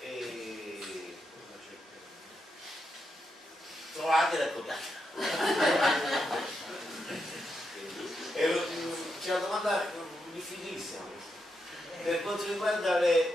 E... Trovate la copiata. C'è una domanda difficilissima per quanto riguarda le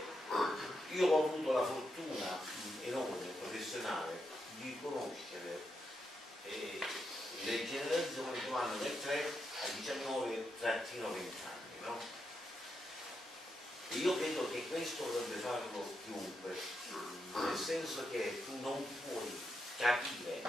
io ho avuto la fortuna enorme professionale di conoscere eh, le generazioni che vanno dal 3 a 19-20 anni, no? E io credo che questo dovrebbe farlo chiunque, nel senso che tu non puoi capire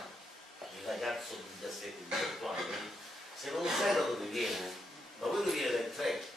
il ragazzo di 17-18 anni se non sai da dove viene, ma quello viene dal 3,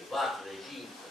e 4, dai 5.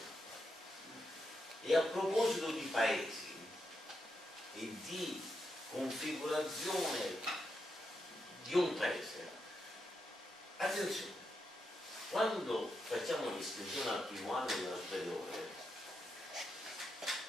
E a proposito di paesi e di configurazione di un paese, Attenzione, quando facciamo l'iscrizione al primo anno della superiore,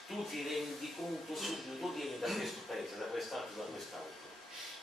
tu ti rendi conto subito, tu vieni da questo paese, da quest'altro, da quest'altro.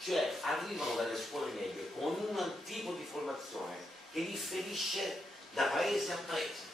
Cioè arrivano dalle scuole medie con un tipo di formazione che differisce da paese a paese.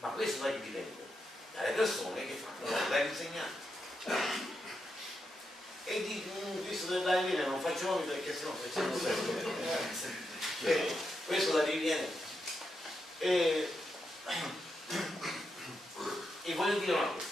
Ma questo da chi dipende? Dalle persone che fanno, dagli insegnanti. e di questo della riviene non faccio nomi perché sennò facciamo sempre eh, questo da riviene e, e voglio dire una cosa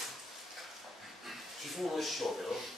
ci fu uno sciopero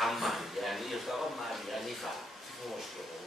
a Maglia, io stavo a Maglia anni fa, fu uno sciopero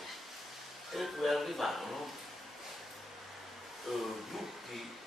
per cui arrivarono eh, gruppi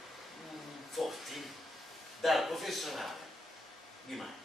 mm, forti dal professionale di Maglia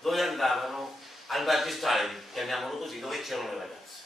dove andavano al magistrale, chiamiamolo così, dove c'erano le ragazze.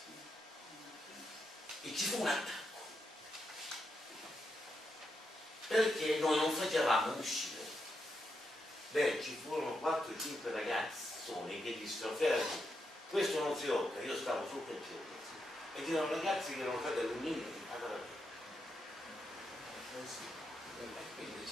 E ci fu un attacco. Perché noi non facevamo uscire. Beh, ci furono 4-5 ragazzoni che dissero, fermi, questo non si tocca, io stavo il cielo. E c'erano ragazzi che erano fratelli miei, allora,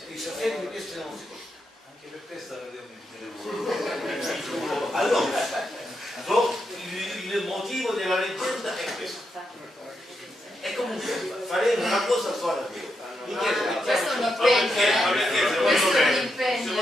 dice, fermi, questo non si tocca. Anche per sta vedendo Allora, lo- il, il motivo della leggenda è questo. E comunque faremo una cosa sola qui. Questo è un impegno. Questo è un impegno.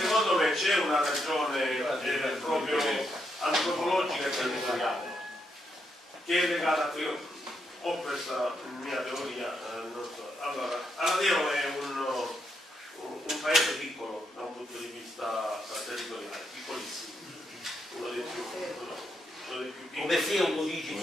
secondo me c'è una ragione proprio antropologica e territoriale che è legata a ho questa mia teoria, eh, non so. Allora, Aladeo è un, un- paese piccolo da un punto di vista territoriale, piccolissimo, uno dei più come un codice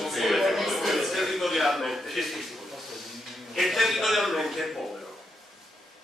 territorialmente Sì, sì, sì. e territorialmente è povero.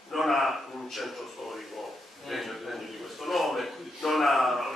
Non ha un centro storico degno degno di questo nome non ha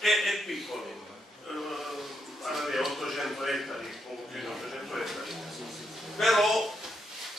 è, è piccolo. Eh, aveva 800 ettari poco più di 800 ettari. Però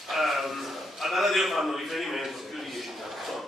ehm, ad Aladeo fanno riferimento più di 10.000 persone.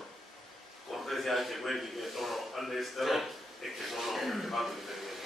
Compresi anche quelli che sono all'estero e che sono che fanno riferimento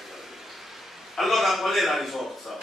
allora qual è la risorsa?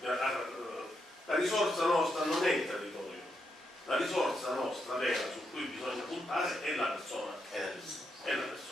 La risorsa nostra non è il territorio, la risorsa nostra vera su cui bisogna puntare è la persona. Eh, È la persona.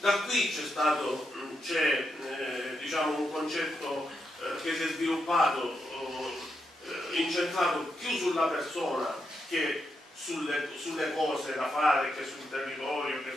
Da qui c'è stato, mh, c'è eh, diciamo un concetto eh, che si è sviluppato, eh, incentrato più sulla persona che sulle, sulle cose da fare, che sul territorio, che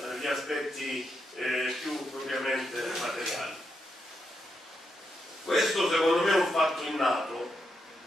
sugli aspetti eh, più propriamente materiali. Questo secondo me è un fatto innato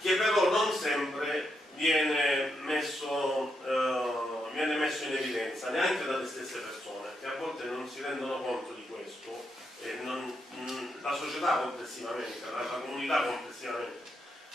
che però non sempre viene messo, eh, viene messo in evidenza neanche dalle stesse persone che a volte non si rendono conto di questo non- mh, la società complessivamente, la, la comunità complessivamente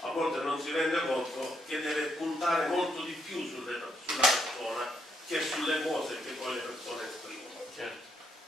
a volte non si rende conto che deve puntare molto di più sulle- sulla persona che sulle cose che poi le persone esprimono.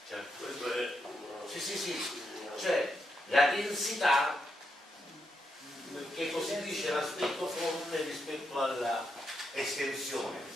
Certo, è uh, Sì, sì, sì. Cioè, la densità che costituisce l'aspetto forte rispetto alla estensione.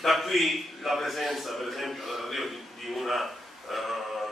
Da qui la presenza, per esempio, di, una, eh,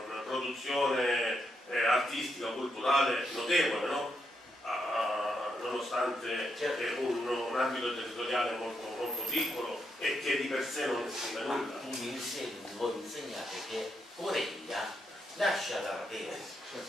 una produzione eh, artistica, culturale notevole, no? Ah, nonostante Certo. un, un ambito territoriale molto, molto piccolo e che di per sé non Ma nulla. tu mi insegni, voi mi insegnate che Coreglia nasce da Rateo.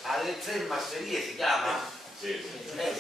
Alle tre masserie si chiama Eh,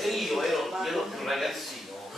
e io ero, ero più ragazzino,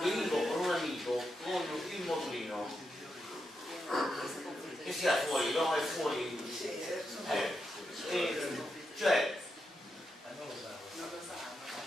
venivo con un amico con il motorino che sia fuori, no? È fuori. Eh, e, cioè,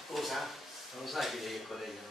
cosa? Non lo sai chi è che collegano?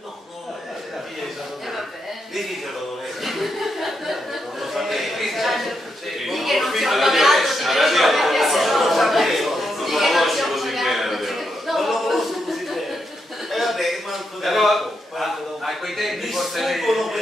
No, no, E vabbè. veditelo dove Non lo sapete. Di che non ti ho pagato, di che non Non lo ti sapevo. Di che non ti ho pagato. Non lo No, conosco così bene. E vabbè, manco da Però poco, manco da un po'. a quei tempi forse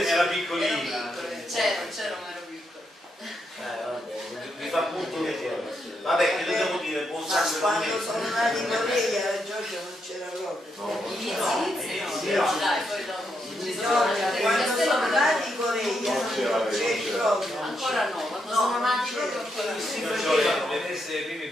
era piccolina. c'ero, c'ero, ma ero piccolo. Eh, vabbè, mi fa molto piacere. Vabbè, che dobbiamo dire, buon Ma quando sono nati i colleghi a Giorgio non c'era proprio. Inizi, inizi, no. Dai, poi dopo. Quando sono nati i colleghi non c'è proprio. Ancora no, quando sono nati proprio ancora no. Si Cioè,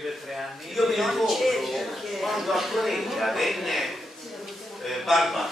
o tre anni. Io mi ricordo quando a Coreglia venne eh, Barba,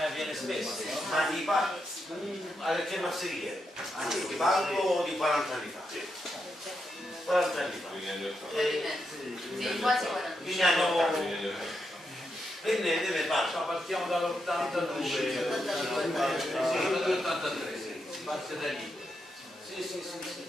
Eh, viene spesso, no? ma di alle che masserie? Ti parlo di 40 anni fa. 40 anni fa. Sì, quasi 40. Fine anni 80. Venne fatto. Cioè, partiamo dall'82, dall'83, si parte da lì. Sì, sì, sì, sì.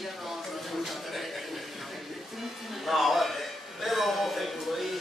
Io no, sono No, vabbè, però ecco, io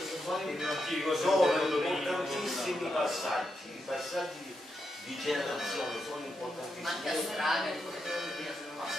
sono importantissimi passaggi, i passaggi di generazione sono Ma anche a importantissimi. Straga,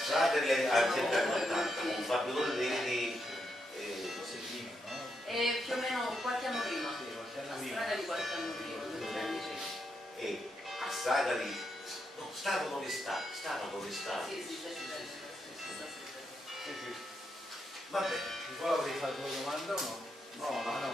Stradele al 180, con Fabio eh, E più o meno qualche anno prima, a Straga di qualche anno prima, due anni e a Stradali, no, stava dove sta, stava dove sta. Sì, sì, sì, sì, sì, sì, sì. Va bene. Nicola volevi fare una domanda o no? No, no, no.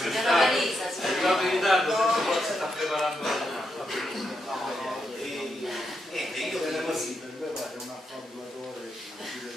Si organizza, si Arrivato in ritardo, forza sta preparando E, niente, io Per ti, me per me è un affabulatore,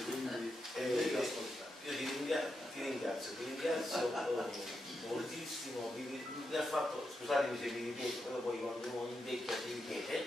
quindi eh, devi ascoltare. io ti ringrazio, ti ringrazio eh, moltissimo, mi, mi ha fatto, scusatemi se mi ripeto, però poi quando uno invecchia si ripete,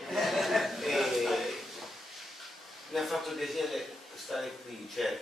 mi ha fatto piacere stare qui, cioè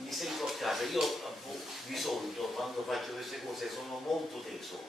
mi sento a casa, io di solito quando faccio queste cose sono molto teso,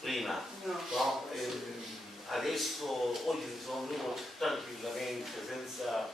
prima, No. no? Ehm, adesso oggi sono venuto tranquillamente, senza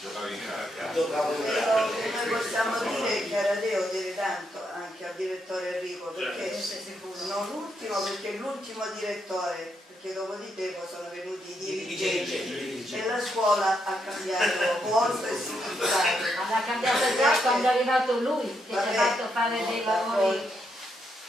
Giocare in casa. giocare in casa. noi possiamo dire che Aradeo deve tanto anche al direttore Enrico, perché non l'ultimo, direttore, perché dopo di te poi sono venuti i dirigenti e la scuola ha cambiato volto e significato. Ma l'ha cambiato già quando è arrivato lui, che ci ha fatto fare dei lavori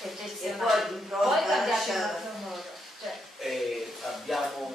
E eccezionali. poi, Poi cambiato modo. Cioè, Eh, abbiamo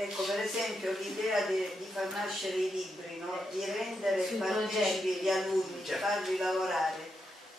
Ecco, per esempio l'idea di, di far nascere i libri, no? di rendere partecipi gli alunni, di Certo. farli lavorare.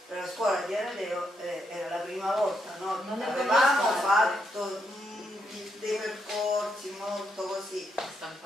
Per la scuola di Aradeo eh, era la prima volta, no? Non avevamo fatto mm, dei percorsi molto così,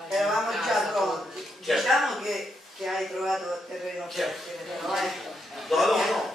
eravamo già pronti. Certo. Diciamo che, che hai trovato terreno Certo. fertile, però ecco. no no no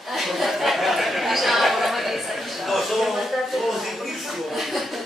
Diciamo, sa, diciamo. no sono, sono sicurissimo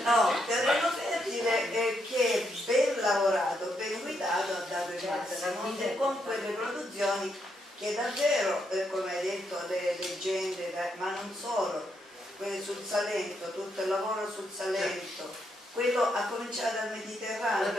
No, terreno fertile è che ben lavorato, ben guidato ha dato il Monte con quelle produzioni che davvero, eh, come hai detto, le leggende, ma non solo, quelle sul Salento, tutto il lavoro sul Salento, quello ha cominciato dal Mediterraneo,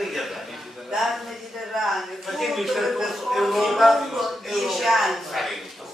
dal Mediterraneo, tutto Facevo il quel percorso dieci anni,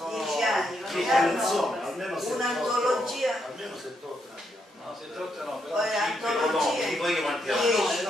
dieci anni, 7-8 un'antologia, almeno 7-8 ne abbiamo. No, 7-8 no, però poi antologie, quanti no, dieci,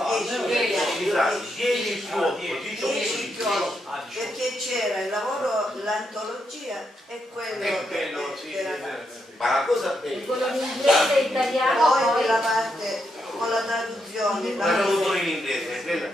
Scusate, dieci. 10 più 8, 18 Dieci più otto, Ah, diciamo. perché c'era il lavoro, l'antologia e quello Eh, quello, che sì, sì. Ma la cosa e quello bella, in inglese e italiano Poi poi quella parte con la traduzione, la traduzione in inglese, quella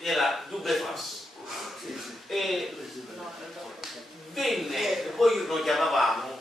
era double pass. E venne, e poi lo chiamavamo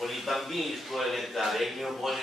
con i bambini di scuola elementare, il mio buon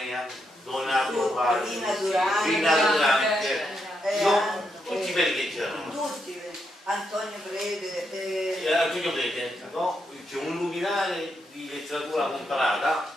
Donato Parri, Rina Durante, Rina Durante, eh, no, anche- tutti quelli che c'erano. tutti, Antonio Prede, eh, E Antonio Prete, no? C'è un luminare di letteratura comparata.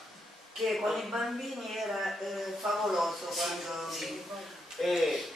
Che con i bambini era eh, favoloso quando... E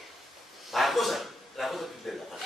ma la cosa, la cosa più bella però,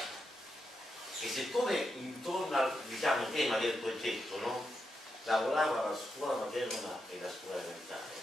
che siccome intorno al diciamo, tema del progetto no, lavorava la scuola materna e la scuola elementare,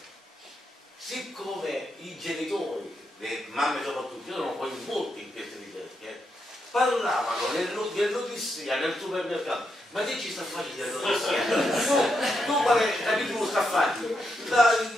siccome i genitori, le mamme soprattutto, erano coinvolti in queste ricerche, parlavano dell'odissia nel supermercato. Ma che ci sta facendo dell'odissia? Tu, tu quale capitolo sta facendo?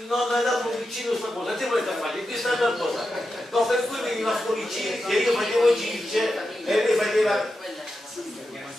Non hai dato vicino questa cosa, te vuoi sta facendo? Qui sta una cosa. No, per cui veniva fuori Circe, io facevo Circe e lei faceva...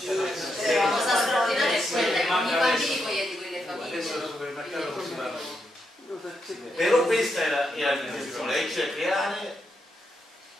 La cosa straordinaria è quella, che i bambini poi è di quelle famiglie. Però questa era, era l'intenzione, e cioè creare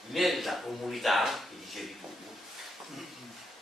nella comunità, che dicevi tu,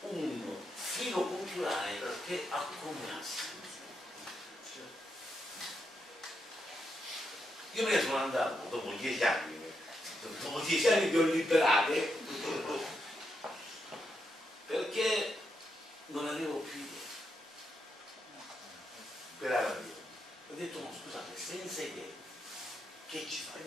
un filo culturale che accomunasse. Io ne sono andato dopo dieci anni, dopo dieci anni che ho liberate, perché non avevo più. Quella era la mia. Ho detto, no scusate, senza idee, che ci fai?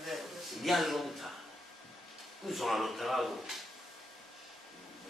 Mi allontano. Mi sono allontanato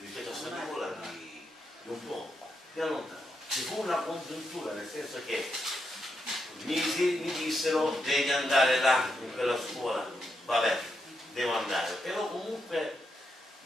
rispetto a San Nicola di, di un po', mi allontano. Ci fu una congiuntura, nel senso che mi, mi dissero devi andare là, in quella scuola, vabbè, devo andare, però comunque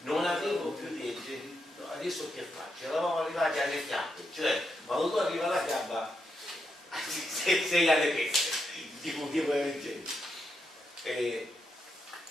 non avevo più niente, adesso che faccio? Eravamo arrivati alle fiabe, cioè quando tu arriva alla fiaba sei, alle feste, tipo, tipo le leggende. E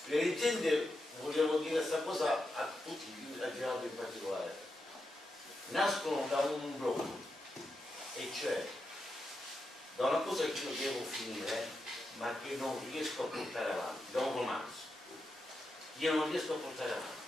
le leggende, volevo dire questa cosa a tutti, a Gerardo in particolare, nascono da un blocco, e cioè da una cosa che io devo finire, ma che non riesco a portare avanti, da un romanzo. Io non riesco a portare avanti.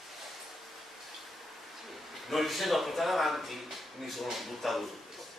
Non riuscendo a portare avanti mi sono buttato su questo.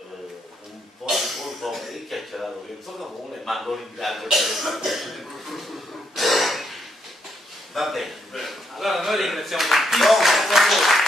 Eh, un po' di colpo e chiacchierato che sono comune, ma lo ringrazio per Va bene. Allora noi ringraziamo No, tantissimo. grazie a voi.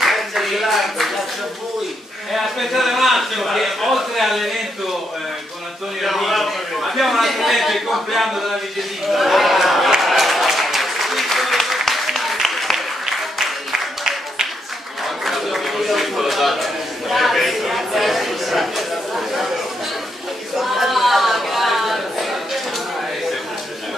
Grazie a Gerardo, grazie a voi. E aspettate un attimo che oltre all'evento eh, con Antonio Rodrigo abbiamo un altro evento, il compleanno della Vice.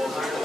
Grazie.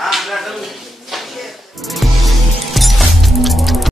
Ah,